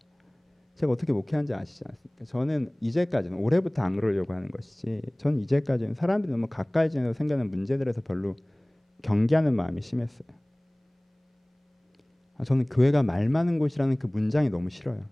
제가 어떻게 목회하는지 아시지 않습니까? 저는 이제까지는 올해부터 안 그러려고 하는 것이지 저는 이제까지는 사람들이 너무 가까이 지내서 생기는 문제들에서 별로 경계하는 마음이 심했어요. 아, 저는 교회가 말 많은 곳이라는 그 문장이 너무 싫어요.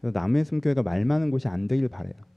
그래서 남의 숨 교회가 말 많은 곳이 안 되길 바래요.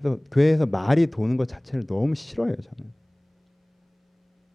그래서 교회에서 말이 도는 것 자체를 너무 싫어요, 저는.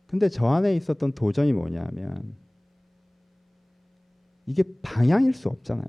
근데 저 안에 있었던 도전이 뭐냐면 이게 방향일 수 없잖아요.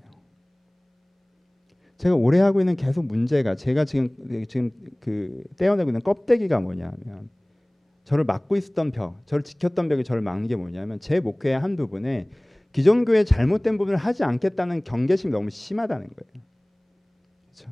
제가 오래 하고 있는 계속 문제가 제가 지금 지금 그 떼어내고 있는 껍데기가 뭐냐면 저를 막고 있었던 벽, 저를 지켰던 벽이 저를 막는 게 뭐냐면 제 목회의 한 부분에 기존 교회 잘못된 부분을 하지 않겠다는 경계심이 너무 심하다는 거예요. 그렇죠?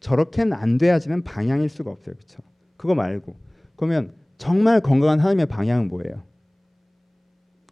저렇게는 안 돼야지는 방향일 수가 없어요. 그렇죠? 그거 말고 그러면 정말 건강한 하나님의 방향은 뭐예요?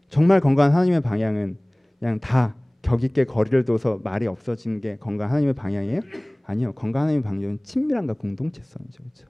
정말 건강한 하나님의 방향은 그냥 다 격있게 거리를 둬서 말이 없어진 게 건강 하나님의 방향이에요? 아니요. 건강 하나님의 방향은 친밀함과 공동체성이죠. 그렇죠?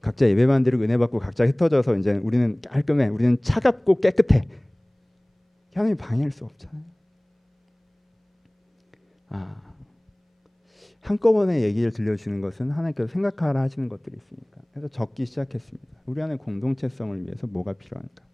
각자 예배만 드리고 은혜 받고 각자 흩어져서 이제 우리는 깔끔해. 우리는 차갑고 깨끗해. 하나님 방해할 수 없잖아요. 아 한꺼번에 얘기를 들려주는 것은 하나님께서 생각하라 하시는 것들이 있으니까 그래서 적기 시작했습니다. 우리 안에 공동체성을 위해서 뭐가 필요한가?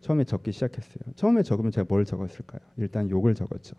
처음에 적기 시작했어요. 처음에 적으면 제가 뭘 적었을까요? 일단 욕을 적었죠.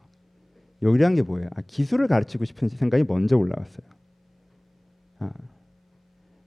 욕이란 게 뭐예요? 아, 기술을 가르치고 싶은 생각이 먼저 올라왔어요. 아,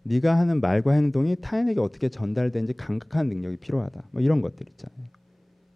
네가 하는 말과 행동이 타인에게 어떻게 전달되는지 감각하는 능력이 필요하다. 뭐 이런 것들 있잖아요.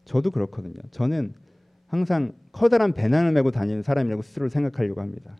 저도 그렇거든요. 저는 항상 커다란 배낭을 메고 다니는 사람이라고 스스로 생각하려고 합니다.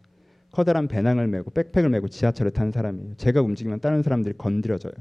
커다란 배낭을 메고 백팩을 메고 지하철을 타는 사람이에요. 제가 움직이면 다른 사람들이 건드려져요.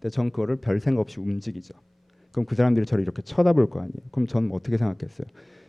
근데 전 그거를 별 생각 없이 움직이죠. 그럼 그 사람들이 저를 이렇게 쳐다볼 거 아니에요. 그럼 저는 어떻게 생각했어요?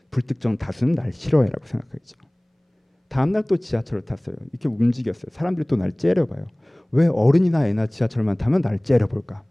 불특정 다수는 날 싫어해라고 생각하겠죠. 다음 날 또 지하철을 탔어요. 이렇게 움직였어요. 사람들이 또 날 째려봐요. 왜 어른이나 애나 지하철만 타면 날 째려볼까?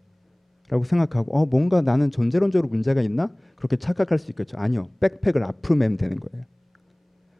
라고 생각하고 어 뭔가 나는 존재론적으로 문제가 있나? 그렇게 착각할 수 있겠죠. 아니요. 백팩을 앞으로 매면 되는 거예요.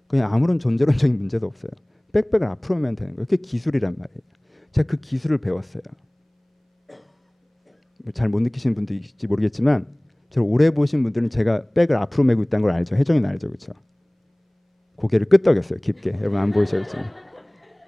그냥 아무런 존재론적인 문제도 없어요. 백팩을 앞으로 매면 되는 거예요. 그게 기술이란 말이에요. 제가 그 기술을 배웠어요. 잘 못 느끼시는 분도 있을지 모르겠지만 저를 오래 보신 분들은 제가 백을 앞으로 메고 있다는 걸 알죠. 혜정이는 알죠, 그렇죠? 고개를 끄덕였어요, 깊게. 여러분 안 보이시죠?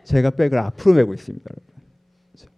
제가 백을 앞으로 메고 있습니다, 여러분. 그렇죠?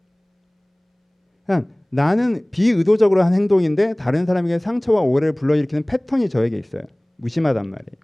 그냥 나는 비의도적으로 한 행동인데 다른 사람에게 상처와 오해를 불러일으키는 패턴이 저에게 있어요. 무심하단 말이에요.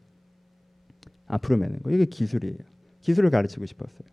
앞으로 매는 거 이게 기술이에요. 기술을 가르치고 싶었어요.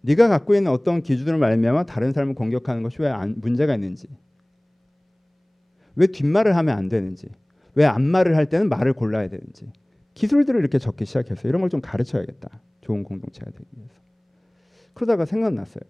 네가 갖고 있는 어떤 기준을 말미암아 다른 사람을 공격하는 것이 왜 안, 문제가 있는지, 왜 뒷말을 하면 안 되는지, 왜 앞말을 할 때는 말을 골라야 되는지 기술들을 이렇게 적기 시작했어요. 이런 걸 좀 가르쳐야겠다. 좋은 공동체가 되기 위해서. 그러다가 생각났어요.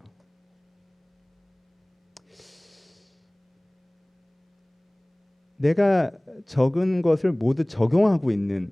내가 적은 것을 모두 적용하고 있는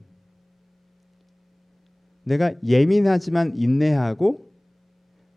내가 예민하지만 인내하고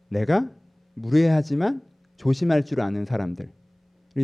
내가 무례하지만 조심할 줄 아는 사람들이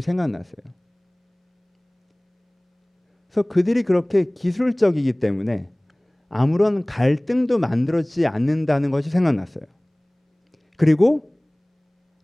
생각났어요. 그래서 그들이 그렇게 기술적이기 때문에 아무런 갈등도 만들어지지 않는다는 것이 생각났어요. 그리고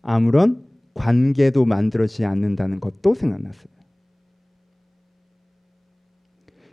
아무런 관계도 만들어지지 않는다는 것도 생각났어요.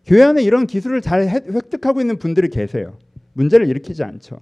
교회 안에 이런 기술을 잘 획득하고 있는 분들이 계세요. 문제를 일으키지 않죠.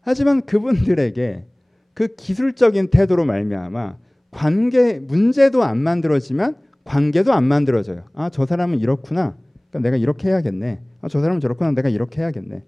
하지만 그분들에게 그 기술적인 태도로 말미암아 관계 문제도 안 만들어지만 관계도 안 만들어져요. 아, 저 사람은 이렇구나. 그러니까 내가 이렇게 해야겠네. 아, 저 사람은 저렇구나. 내가 이렇게 해야겠네.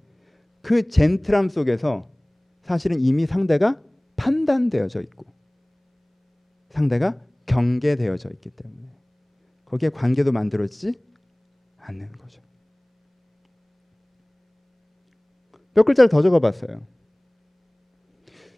그 젠틀함 속에서 사실은 이미 상대가 판단되어져 있고 상대가 경계되어져 있기 때문에 거기에 관계도 만들어지지 않는 거죠. 몇 글자를 더 적어봤어요.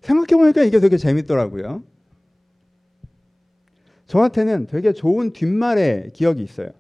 생각해보니까 이게 되게 재밌더라고요. 저한테는 되게 좋은 뒷말의 기억이 있어요.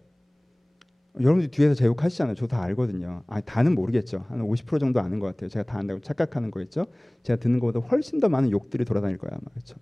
여러분들 뒤에서 제육하시잖아요. 저 다 알거든요. 아, 다는 모르겠죠. 한 50% 정도 아는 것 같아요. 제가 다 안다고 착각하는 거겠죠. 제가 듣는 것보다 훨씬 더 많은 욕들이 돌아다닐 거야 아마 그렇죠.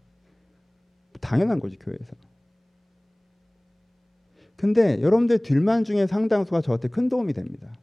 당연한 거지 교회에서. 근데 여러분들 뒷만 중에 상당수가 저한테 큰 도움이 됩니다.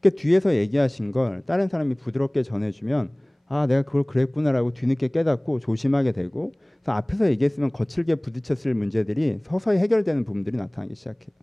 그 뒤에서 얘기하신 걸 다른 사람이 부드럽게 전해주면 아 내가 그걸 그랬구나라고 뒤늦게 깨닫고 조심하게 되고 앞에서 얘기했으면 거칠게 부딪혔을 문제들이 서서히 해결되는 부분들이 나타나기 시작해요.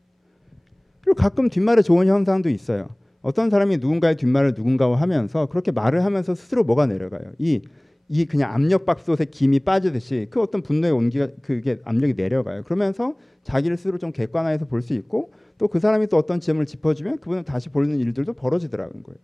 그리고 가끔 뒷말에 좋은 현상도 있어요. 어떤 사람이 누군가의 뒷말을 누군가와 하면서 그렇게 말을 하면서 스스로 뭐가 내려가요. 이, 이 그냥 압력밥솥에 김이 빠지듯이 그 어떤 분노의 온기가 그게 압력이 내려가요. 그러면서 자기를 스스로 좀 객관화해서 볼 수 있고 또 그 사람이 또 어떤 지점을 짚어주면 그분을 다시 보는 일들도 벌어지더라는 거예요.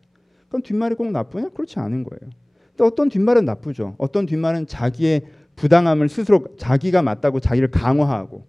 그럼 뒷말이 꼭 나쁘냐? 그렇지 않은 거예요. 또 어떤 뒷말은 나쁘죠. 어떤 뒷말은 자기의 부당함을 스스로 자기가 맞다고 자기를 강화하고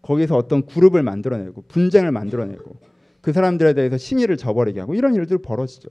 거기서 어떤 그룹을 만들어내고 분쟁을 만들어내고 그 사람들에 대해서 신의를 저버리게 하고 이런 일들이 벌어지죠.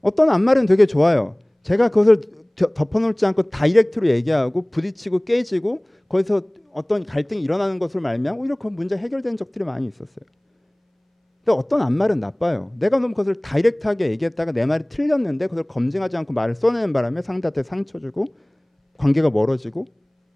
어떤 앞말은 되게 좋아요. 제가 그것을 덮어놓지 않고 다이렉트로 얘기하고 부딪히고 깨지고 거기서 어떤 갈등이 일어나는 것으로 말미암고 이렇게 문제 해결된 적들이 많이 있었어요. 근데 어떤 앞말은 나빠요. 내가 너무 그것을 다이렉트하게 얘기했다가 내 말이 틀렸는데 그걸 검증하지 않고 말을 써내는 바람에 상대한테 상처 주고 관계가 멀어지고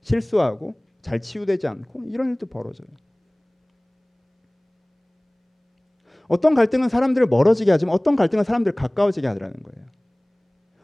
실수하고 잘 치유되지 않고 이런 일도 벌어져요. 어떤 갈등은 사람들을 멀어지게 하지만 어떤 갈등은 사람들을 가까워지게 하더라는 거예요.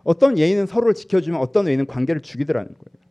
어떤 예의는 서로를 지켜주면 어떤 예의는 관계를 죽이더라는 거예요.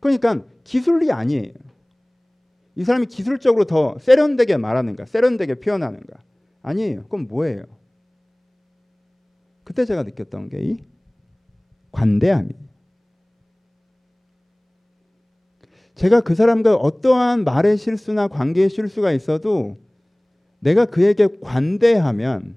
그러니까 기술이 아니에요. 이 사람이 기술적으로 더 세련되게 말하는가, 세련되게 표현하는가 아니에요. 그럼 뭐예요? 그때 제가 느꼈던 게 이 관대함이에요. 제가 그 사람과 어떠한 말의 실수나 관계의 실수가 있어도 내가 그에게 관대하면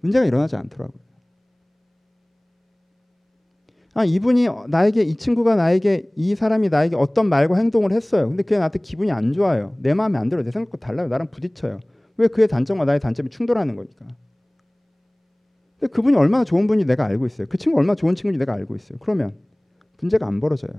문제가 일어나지 않더라고요. 아, 이분이 나에게 이 친구가 나에게 이 사람이 나에게 어떤 말과 행동을 했어요. 근데 그게 나한테 기분이 안 좋아요. 내 마음에 안 들어. 내 생각과 달라요. 나랑 부딪혀요. 왜 그의 단점과 나의 단점이 충돌하는 거니까. 근데 그분이 얼마나 좋은 분이 내가 알고 있어요. 그 친구 얼마나 좋은 친구인지 내가 알고 있어요. 그러면 문제가 안 벌어져요.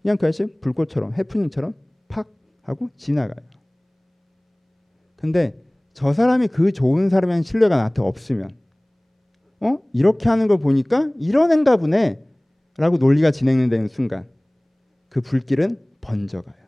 그냥 그 아저씨 불꽃처럼 해프닝처럼 팍 하고 지나가요. 근데 저 사람이 그 좋은 사람의 신뢰가 나한테 없으면 어 이렇게 하는 걸 보니까 이런 애인가 보네 라고 논리가 진행되는 순간 그 불길은 번져가요.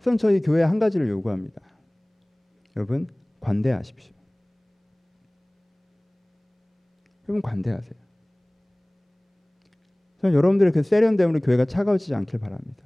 그래서 저희 교회 한 가지를 요구합니다. 여러분 관대하십시오. 여러분 관대하세요. 저는 여러분들의 그 세련됨으로 교회가 차가워지지 않길 바랍니다.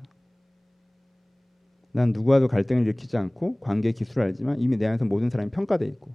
난 누구와도 갈등을 일으키지 않고 관계 기술을 알지만 이미 내 안에서 모든 사람이 평가돼 있고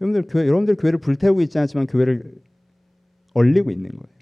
여러분들 교회 여러분들 교회를 불태우고 있지 않지만 교회를 얼리고 있는 거예요.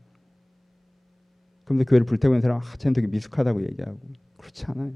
그런데 교회를 불태우는 사람 아, 쟤는 되게 미숙하다고 얘기하고 그렇지 않아요.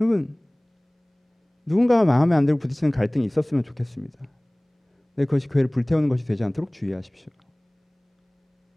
여러분 누군가와 마음에 안 들고 부딪히는 갈등이 있었으면 좋겠습니다. 네, 그것이 교회를 불태우는 것이 되지 않도록 주의하십시오.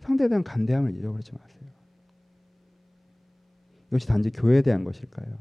상대에 대한 간대함을 잊어버리지 마세요. 이것이 단지 교회에 대한 것일까요?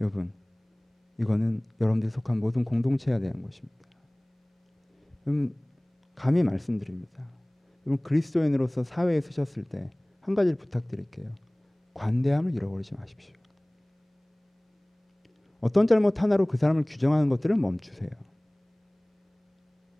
여러분, 이거는 여러분들이 속한 모든 공동체에 대한 것입니다. 여러분, 감히 말씀드립니다. 여러분 그리스도인으로서 사회에 서셨을 때 한 가지를 부탁드릴게요. 관대함을 잃어버리지 마십시오. 어떤 잘못 하나로 그 사람을 규정하는 것들을 멈추세요.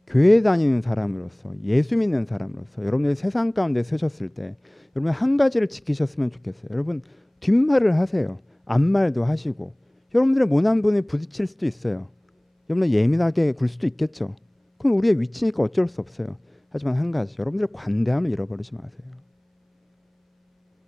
교회 다니는 사람으로서 예수 믿는 사람으로서 여러분들이 세상 가운데 서셨을 때 여러분 한 가지를 지키셨으면 좋겠어요. 여러분 뒷말을 하세요. 앞말도 하시고 여러분들의 모난 분이 부딪힐 수도 있어요. 여러분 예민하게 굴 수도 있겠죠. 그건 우리의 위치니까 어쩔 수 없어요. 하지만 한 가지 여러분들의 관대함을 잃어버리지 마세요.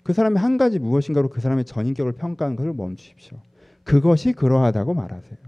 그 사람의 한 가지 무엇인가로 그 사람의 전인격을 평가하는 것을 멈추십시오. 그것이 그러하다고 말하세요.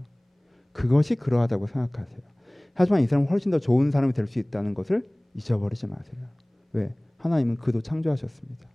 그것이 그러하다고 생각하세요. 하지만 이 사람은 훨씬 더 좋은 사람이 될 수 있다는 것을 잊어버리지 마세요. 왜? 하나님은 그도 창조하셨습니다.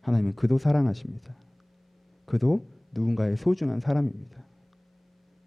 하나님은 그도 사랑하십니다. 그도 누군가의 소중한 사람입니다.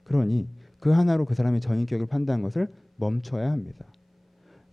그러니 그 하나로 그 사람의 전인격을 판단한 것을 멈춰야 합니다.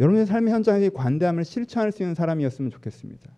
여러분의 삶의 현장에 관대함을 실천할 수 있는 사람이었으면 좋겠습니다.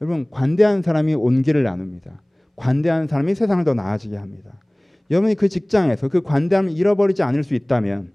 여러분 관대한 사람이 온기를 나눕니다. 관대한 사람이 세상을 더 나아지게 합니다. 여러분이 그 직장에서 그 관대함을 잃어버리지 않을 수 있다면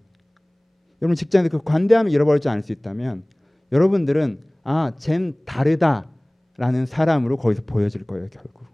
여러분 직장에서 그 관대함을 잃어버리지 않을 수 있다면 여러분들은 아, 쟨 다르다라는 사람으로 거기서 보여질 거예요, 결국.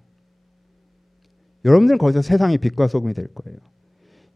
여러분들은 거기서 세상의 빛과 소금이 될 거예요.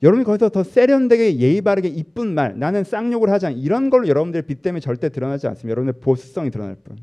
여러분이 거기서 더 세련되게 예의 바르게 이쁜 말, 나는 쌍욕을 하지 않 이런 걸로 여러분들의 빛 때문에 절대 드러나지 않습니다. 여러분의 보수성이 드러날 뿐.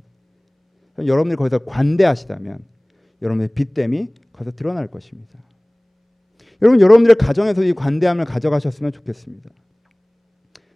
여러분들이 거기서 관대하시다면 여러분의 빛 때문에 거기서 드러날 것입니다. 여러분 여러분들의 가정에서 이 관대함을 가져가셨으면 좋겠습니다.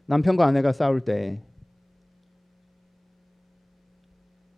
남편과 아내가 싸울 때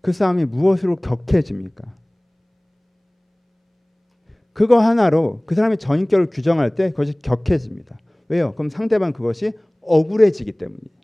그 싸움이 무엇으로 격해집니까? 그거 하나로 그 사람의 전인격을 규정할 때 그것이 격해집니다. 왜요? 그럼 상대방 그것이 억울해지기 때문이에요.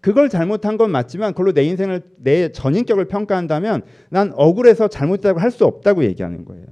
그걸 잘못한 건 맞지만 그걸로 내 인생을 내 전인격을 평가한다면 난 억울해서 잘못했다고 할 수 없다고 얘기하는 거예요.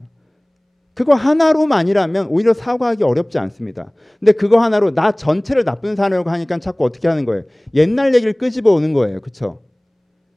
그거 하나로만이라면 오히려 사과하기 어렵지 않습니다. 근데 그거 하나로 나 전체를 나쁜 사람이라고 하니까 자꾸 어떻게 하는 거예요? 옛날 얘기를 끄집어 오는 거예요. 그렇죠?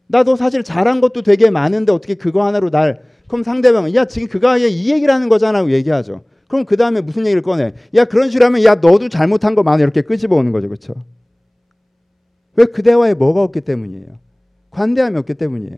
나도 사실 잘한 것도 되게 많은데 어떻게 그거 하나로 날 그럼 상대방은 야 지금 그거 이 얘기를 하는 거잖아고 얘기하죠. 그럼 그 다음에 무슨 얘기를 꺼내? 야 그런 식으로 하면 야 너도 잘못한 거 많아 이렇게 끄집어 오는 거죠, 그렇죠? 왜 그 대화에 뭐가 없기 때문이에요? 관대함이 없기 때문이에요.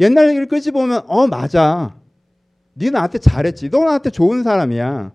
옛날 얘기를 끄집어 오면 어 맞아, 네 나한테 잘했지, 너 나한테 좋은 사람이야.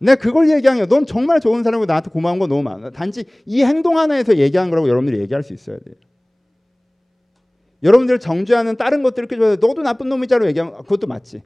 내가 그걸 얘기한 게, 넌 정말 좋은 사람이고 나한테 고마운 거 너무 많아. 단지 이 행동 하나에서 얘기한 거라고 여러분들이 얘기할 수 있어야 돼요. 여러분들 정죄하는 다른 것들을 끄집어 너도 나쁜 놈이자로 얘기하면 그것도 맞지.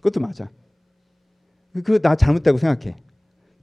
그것도 맞아. 그 나 잘못되고 생각해.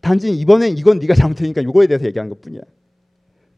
단지 이번엔 이건 네가 잘못했니까 이거에 대해서 얘기하는 것뿐이야.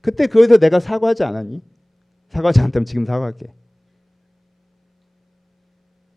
그때 그거에서 내가 사과하지 않았니? 사과하지 않다면 지금 사과할게.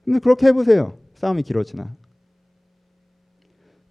근데 그렇게 해보세요. 싸움이 길어지나.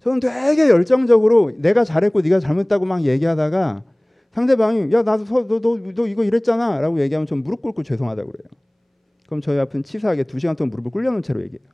저는 되게 열정적으로 내가 잘했고 네가 잘못했다고 막 얘기하다가 상대방이 야 나도 너, 너, 너 이거 이랬잖아 라고 얘기하면 좀 무릎 꿇고 죄송하다고 그래요. 그럼 저희 앞은 치사하게 두 시간 동안 무릎을 꿇려놓은 채로 얘기해요.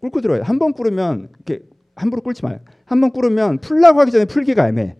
꿇고 들어요. 한 번 꿇으면 이렇게 함부로 꿇지 마요. 한 번 꿇으면 풀라고 하기 전에 풀기가 애매해.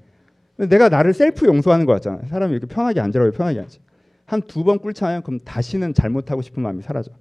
내가 나를 셀프 용서하는 거 같잖아. 사람이 이렇게 편하게 앉으라고 편하게 앉지. 한 두 번 꿇잖아요. 그럼 다시는 잘못하고 싶은 마음이 사라져.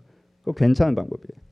그거 괜찮은 방법이에요.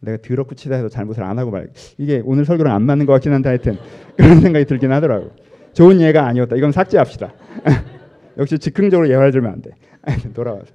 내가 더럽고 치다 해도 잘못을 안 하고 말 이게 오늘 설교랑 안 맞는 것 같긴 한데 하여튼 그런 생각이 들긴 하더라고. 좋은 예가 아니었다. 이건 삭제합시다. 역시 즉흥적으로 예화를 들면 안 돼. 돌아와서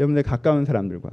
여러분들 가까운 사람들과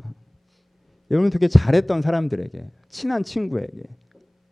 여러분 되게 잘했던 사람들에게 친한 친구에게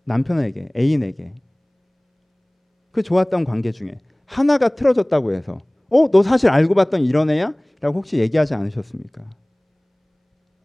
남편에게 애인에게 그 좋았던 관계 중에 하나가 틀어졌다고 해서 어 너 사실 알고 봤던 이런 애야? 라고 혹시 얘기하지 않으셨습니까?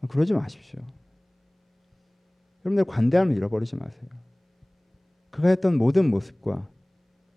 그러지 마십시오. 여러분들 관대함을 잃어버리지 마세요. 그가 했던 모든 모습과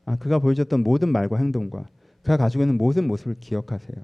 아, 그가 보여줬던 모든 말과 행동과 그가 가지고 있는 모든 모습을 기억하세요.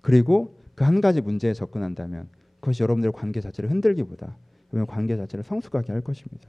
그리고 그 한 가지 문제에 접근한다면 그것이 여러분들의 관계 자체를 흔들기보다 여러분 관계 자체를 성숙하게 할 것입니다.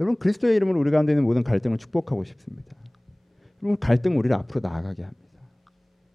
여러분 그리스도의 이름으로 우리 가운데 있는 모든 갈등을 축복하고 싶습니다. 여러분 갈등 우리를 앞으로 나아가게 합니다.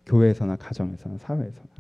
교회에서나 가정에서나 사회에서나.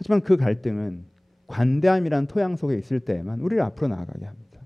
하지만 그 갈등은 관대함이란 토양 속에 있을 때에만 우리를 앞으로 나아가게 합니다.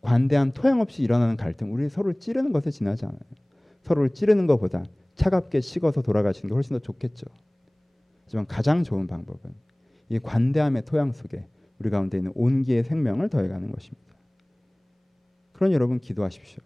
관대함 토양 없이 일어나는 갈등, 우리 서로를 찌르는 것에 지나지 않아요. 서로를 찌르는 것보다 차갑게 식어서 돌아가시는 게 훨씬 더 좋겠죠. 하지만 가장 좋은 방법은 이 관대함의 토양 속에 우리 가운데 있는 온기의 생명을 더해가는 것입니다. 그러니 여러분 기도하십시오.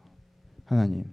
하나님,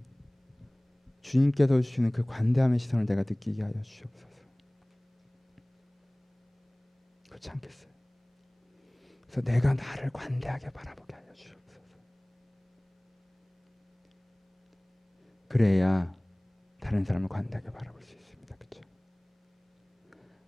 주님께서 주시는 그 관대함의 시선을 내가 느끼게 하여 주시옵소서. 그렇지 않겠어요? 그래서 내가 나를 관대하게 바라보게 하여 주옵소서. 그래야 다른 사람을 관대하게 바라볼 수 있습니다. 그렇죠?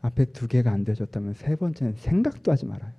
앞에 두 개가 안 되셨다면 세 번째는 생각도 하지 말아요.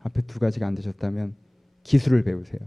앞에 두 가지가 안 되셨다면 기술을 배우세요.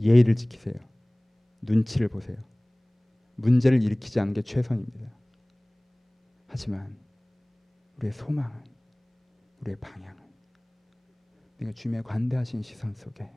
예의를 지키세요. 눈치를 보세요. 문제를 일으키지 않는 게 최선입니다. 하지만 우리의 소망은 우리의 방향은 내가 주님의 관대하신 시선 속에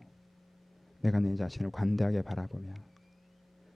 내가 내 자신을 관대하게 바라보며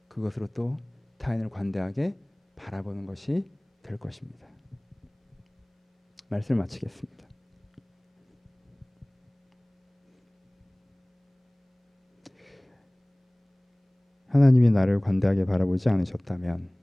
그것으로 또 타인을 관대하게 바라보는 것이 될 것입니다. 말씀 마치겠습니다. 하나님이 나를 관대하게 바라보지 않으셨다면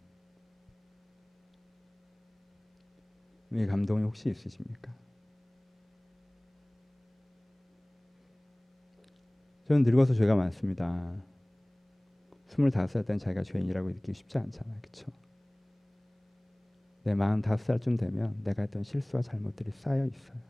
이 감동이 혹시 있으십니까? 저는 늙어서 죄가 많습니다. 25살 때는 자기가 죄인이라고 느끼기 쉽지 않잖아요. 그렇죠? 내 45살쯤 되면 내가 했던 실수와 잘못들이 쌓여 있어요.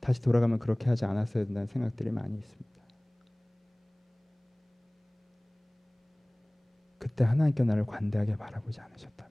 다시 돌아가면 그렇게 하지 않았어야 된다는 생각들이 많이 있습니다. 그때 하나님께 나를 관대하게 바라보지 않으셨다면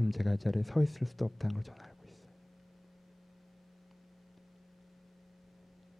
지금 제가 이 자리에 서 있을 수도 없다는 걸 저는 알고 있어요.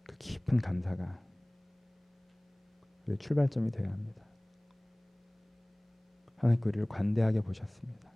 그 깊은 감사가 우리의 출발점이 되어야 합니다. 하나님께 우리를 관대하게 보셨습니다.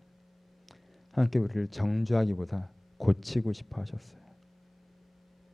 하나님께 우리를 정죄하기보다 고치고 싶어 하셨어요.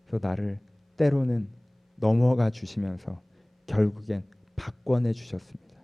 그래서 나를 때로는 넘어가 주시면서 결국엔 바꿔내 주셨습니다.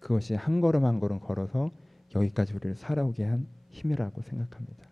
그것이 한 걸음 한 걸음 걸어서 여기까지 우리를 살아오게 한 힘이라고 생각합니다.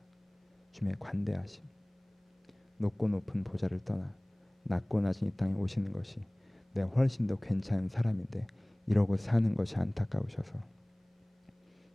주님의 관대하심. 높고 높은 보좌를 떠나 낮고 낮은 이 땅에 오시는 것이 내가 훨씬 더 괜찮은 사람인데 이러고 사는 것이 안타까우셔서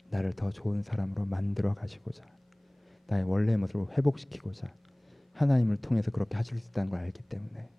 나를 더 좋은 사람으로 만들어 가시고자 나의 원래 모습을 회복시키고자 하나님을 통해서 그렇게 하실 수 있다는 걸 알기 때문에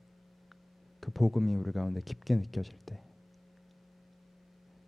그 복음이 우리 가운데 깊게 느껴질 때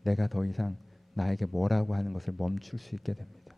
내가 더 이상 나에게 뭐라고 하는 것을 멈출 수 있게 됩니다.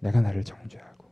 내가 나를 정죄하고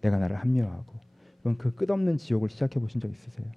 내가 나를 합리화하고 이건 그 끝없는 지옥을 시작해 보신 적 있으세요?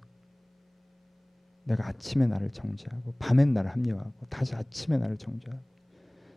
내가 아침에 나를 정죄하고 밤엔 나를 합리화하고 다시 아침에 나를 정죄하고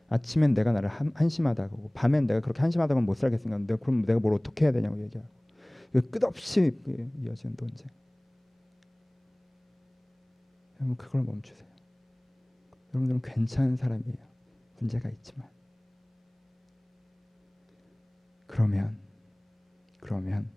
아침엔 내가 나를 한심하다고 밤엔 내가 그렇게 한심하다고는 못 살겠으니까 내가 그럼 내가 뭘 어떻게 해야 되냐고 얘기하고 끝없이 이어지는 논쟁. 여러분 그걸 멈추세요. 여러분들은 괜찮은 사람이에요. 문제가 있지만 그러면 그러면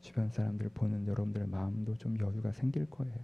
주변 사람들 보는 여러분들의 마음도 좀 여유가 생길 거예요.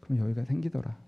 그럼 여유가 생기더라.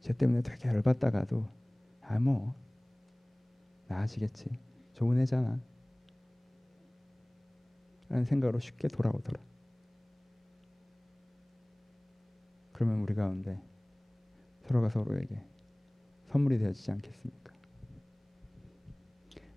쟤 때문에 되게 열받다가도 아 뭐 나아지겠지. 좋은 애잖아. 라는 생각으로 쉽게 돌아오더라. 그러면 우리 가운데 서로가 서로에게 선물이 되어지지 않겠습니까?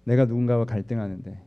내가 누군가와 갈등하는데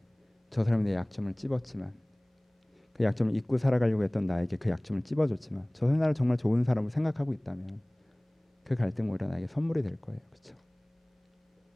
저 사람이 내 약점을 찝었지만 그 약점을 잊고 살아가려고 했던 나에게 그 약점을 찝어줬지만 저 사람을 정말 좋은 사람으로 생각하고 있다면 그 갈등 오히려 나에게 선물이 될 거예요. 그렇죠?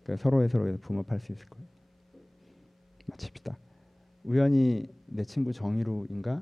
그러니까 서로의 서로에서 붕업할 수 있을 거예요. 마칩시다. 우연히 내 친구 정희루인가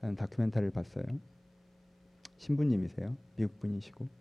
하는 다큐멘터리를 봤어요. 신부님이세요. 미국 분이시고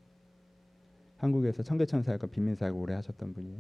한국에서 청계천 사역과 빈민 사역을 오래 하셨던 분이에요.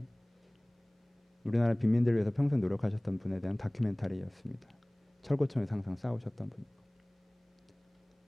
우리나라 빈민들을 위해서 평생 노력하셨던 분에 대한 다큐멘터리였습니다. 철거청에서 항상 싸우셨던 분이고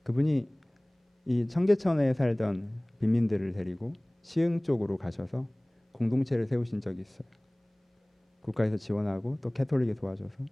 그분이 이 청계천에 살던 빈민들을 데리고 시흥 쪽으로 가셔서 공동체를 세우신 적이 있어요. 국가에서 지원하고 또 캐톨릭이 도와줘서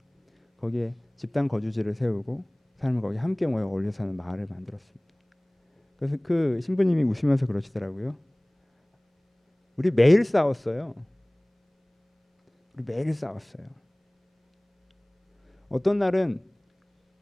거기에 집단 거주지를 세우고 사람을 거기 함께 모여 어울려 사는 마을을 만들었습니다. 그래서 그 신부님이 우시면서 그러시더라고요. 우리 매일 싸웠어요. 우리 매일 싸웠어요. 어떤 날은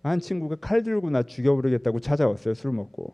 한 친구가 칼 들고 나 죽여버리겠다고 찾아왔어요. 술 먹고.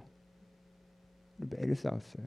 매일 싸웠어요.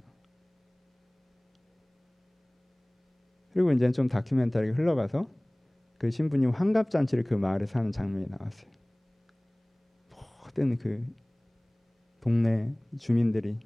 그리고 이제 좀 다큐멘터리가 흘러가서 그 신부님 환갑 잔치를 그 마을에 사는 장면이 나왔어요. 모든 그 동네 주민들이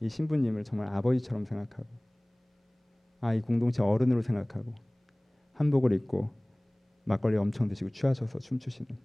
이 신부님을 정말 아버지처럼 생각하고 아 이 공동체 어른으로 생각하고 한복을 입고 막걸리 엄청 드시고 취하셔서 춤추시는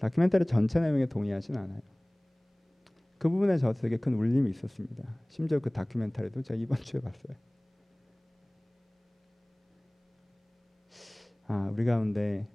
다큐멘터리 전체 내용에 동의하진 않아요. 그 부분에 저 되게 큰 울림이 있었습니다. 심지어 그 다큐멘터리도 제가 이번 주에 봤어요. 아 우리 가운데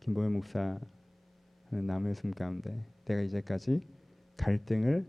김보현 목사 하는 나무의 숨 가운데 내가 이제까지 갈등을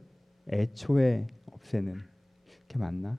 애초에 없애는 게 맞나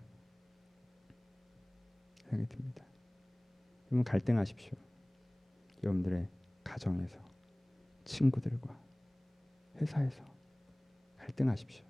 생각이 듭니다. 여러분 갈등하십시오. 여러분들의 가정에서 친구들과 회사에서 갈등하십시오.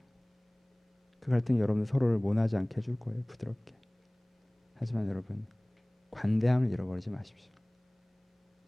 그 갈등이 여러분들 서로를 모나지 않게 해줄 거예요. 부드럽게. 하지만 여러분 관대함을 잃어버리지 마십시오.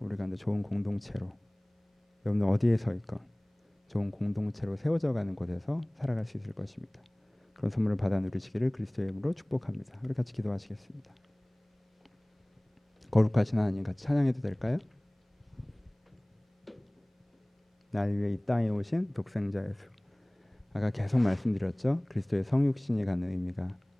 우리가 좋은 공동체로 여러분들 어디에 서 있건 좋은 공동체로 세워져 가는 곳에서 살아갈 수 있을 것입니다. 그런 선물을 받아 누리시기를 그리스도의 이름으로 축복합니다. 우리 같이 기도하시겠습니다. 거룩하신 하나님 같이 찬양해도 될까요? 날 위해 이 땅에 오신 독생자 예수. 아까 계속 말씀드렸죠. 그리스도의 성육신이 갖는 의미가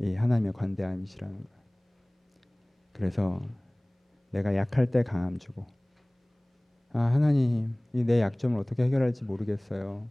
이 하나님의 관대함이시라는 거. 그래서 내가 약할 때 강함 주고 아 하나님 이 내 약점을 어떻게 해결할지 모르겠어요.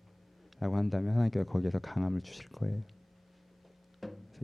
라고 한다면 하나님께서 거기에서 강함을 주실 거예요.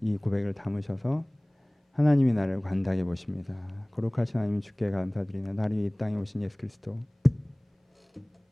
이 고백을 담으셔서 하나님이 나를 관대하게 보십니다. 거룩하신 하나님 주께 감사드리며 나를 이 땅에 오신 예수 그리스도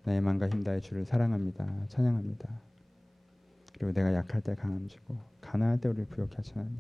나의 마음과 힘 다해 주를 사랑합니다. 찬양합니다. 그리고 내가 약할 때 강함 주고 가난할 때 우리를 부욕케 하나님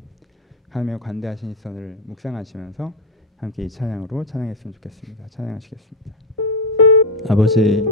하나님의 관대하신 시선을 묵상하시면서 함께 이 찬양으로 찬양했으면 좋겠습니다. 찬양하시겠습니다. 아버지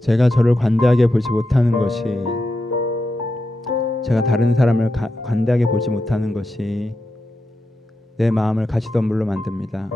제가 저를 관대하게 보지 못하는 것이 제가 다른 사람을 가, 관대하게 보지 못하는 것이 내 마음을 가시덤불로 만듭니다.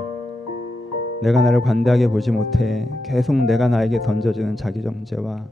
내가 나를 관대하게 보지 못해 계속 내가 나에게 던져지는 자기 정죄와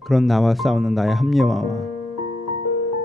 그런 나와 싸우는 나의 합리화와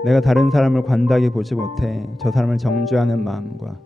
내가 다른 사람을 관대하게 보지 못해 저 사람을 정죄하는 마음과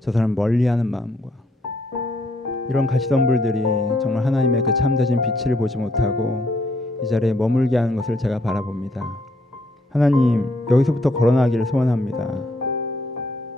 저 사람 멀리하는 마음과 이런 가시덤불들이 정말 하나님의 그 참되신 빛을 보지 못하고 이 자리에 머물게 하는 것을 제가 바라봅니다. 하나님 여기서부터 걸어나기를 소원합니다.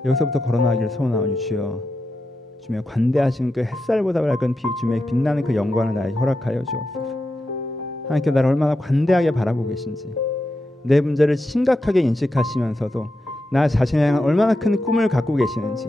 여기서부터 걸어나기를 소원하오니 주여 주의 관대하신 그 햇살보다 밝은 주의 빛나는 그 영광을 나에게 허락하여 주옵소서. 하나님께 나를 얼마나 관대하게 바라보고 계신지 내 문제를 심각하게 인식하시면서도 나 자신에 향한 얼마나 큰 꿈을 갖고 계시는지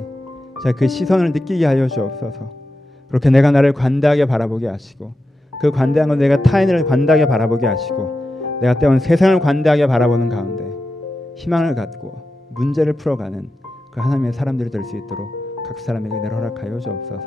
제가 그 시선을 느끼게 하여 주옵소서. 그렇게 내가 나를 관대하게 바라보게 하시고 그 관대한 건 내가 타인을 관대하게 바라보게 하시고 내가 때론 세상을 관대하게 바라보는 가운데 희망을 갖고 문제를 풀어가는 그 하나님의 사람들이 될 수 있도록 각 사람에게 은혜를 허락하여 주옵소서.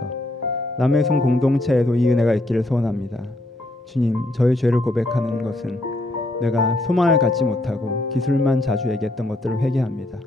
남의 손 공동체에도 이 은혜가 있기를 소원합니다. 주님, 저의 죄를 고백하는 것은 내가 소망을 갖지 못하고 기술만 자주 얘기했던 것들을 회개합니다.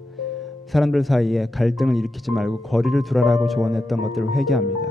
사람들 사이에 갈등을 일으키지 말고 거리를 두라라고 조언했던 것들을 회개합니다.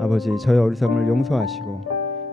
아버지, 저의 어리석음을 용서하시고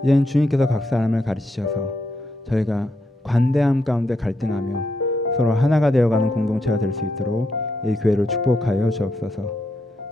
이제는 주님께서 각 사람을 가르치셔서 저희가 관대함 가운데 갈등하며 서로 하나가 되어가는 공동체가 될 수 있도록 이 교회를 축복하여 주옵소서.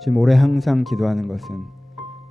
지금 올해 항상 기도하는 것은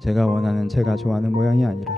제가 원하는 제가 좋아하는 모양이 아니라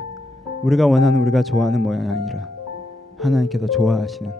우리가 원하는 우리가 좋아하는 모양이 아니라 하나님께서 좋아하시는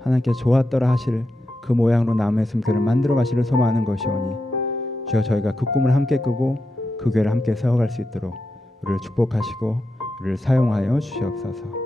하나님께서 좋았더라 하실 그 모양으로 남의 숨교를 만들어 가시를 소망하는 것이오니 주여 저희가 그 꿈을 함께 꾸고 그 교회를 함께 세워갈 수 있도록 우리를 축복하시고 우리를 사용하여 주시옵소서.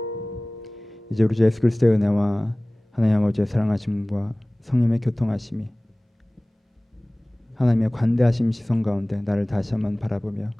이제 우리 주 예수 그리스도의 은혜와 하나님 아버지의 사랑하심과 성령의 교통하심이 하나님의 관대하심 시선 가운데 나를 다시 한번 바라보며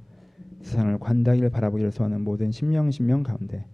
세상을 관대하기를 바라보기를 소하는 모든 심령 심령 가운데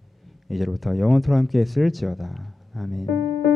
이제로부터 영원토록 함께 했을지어다. 아멘.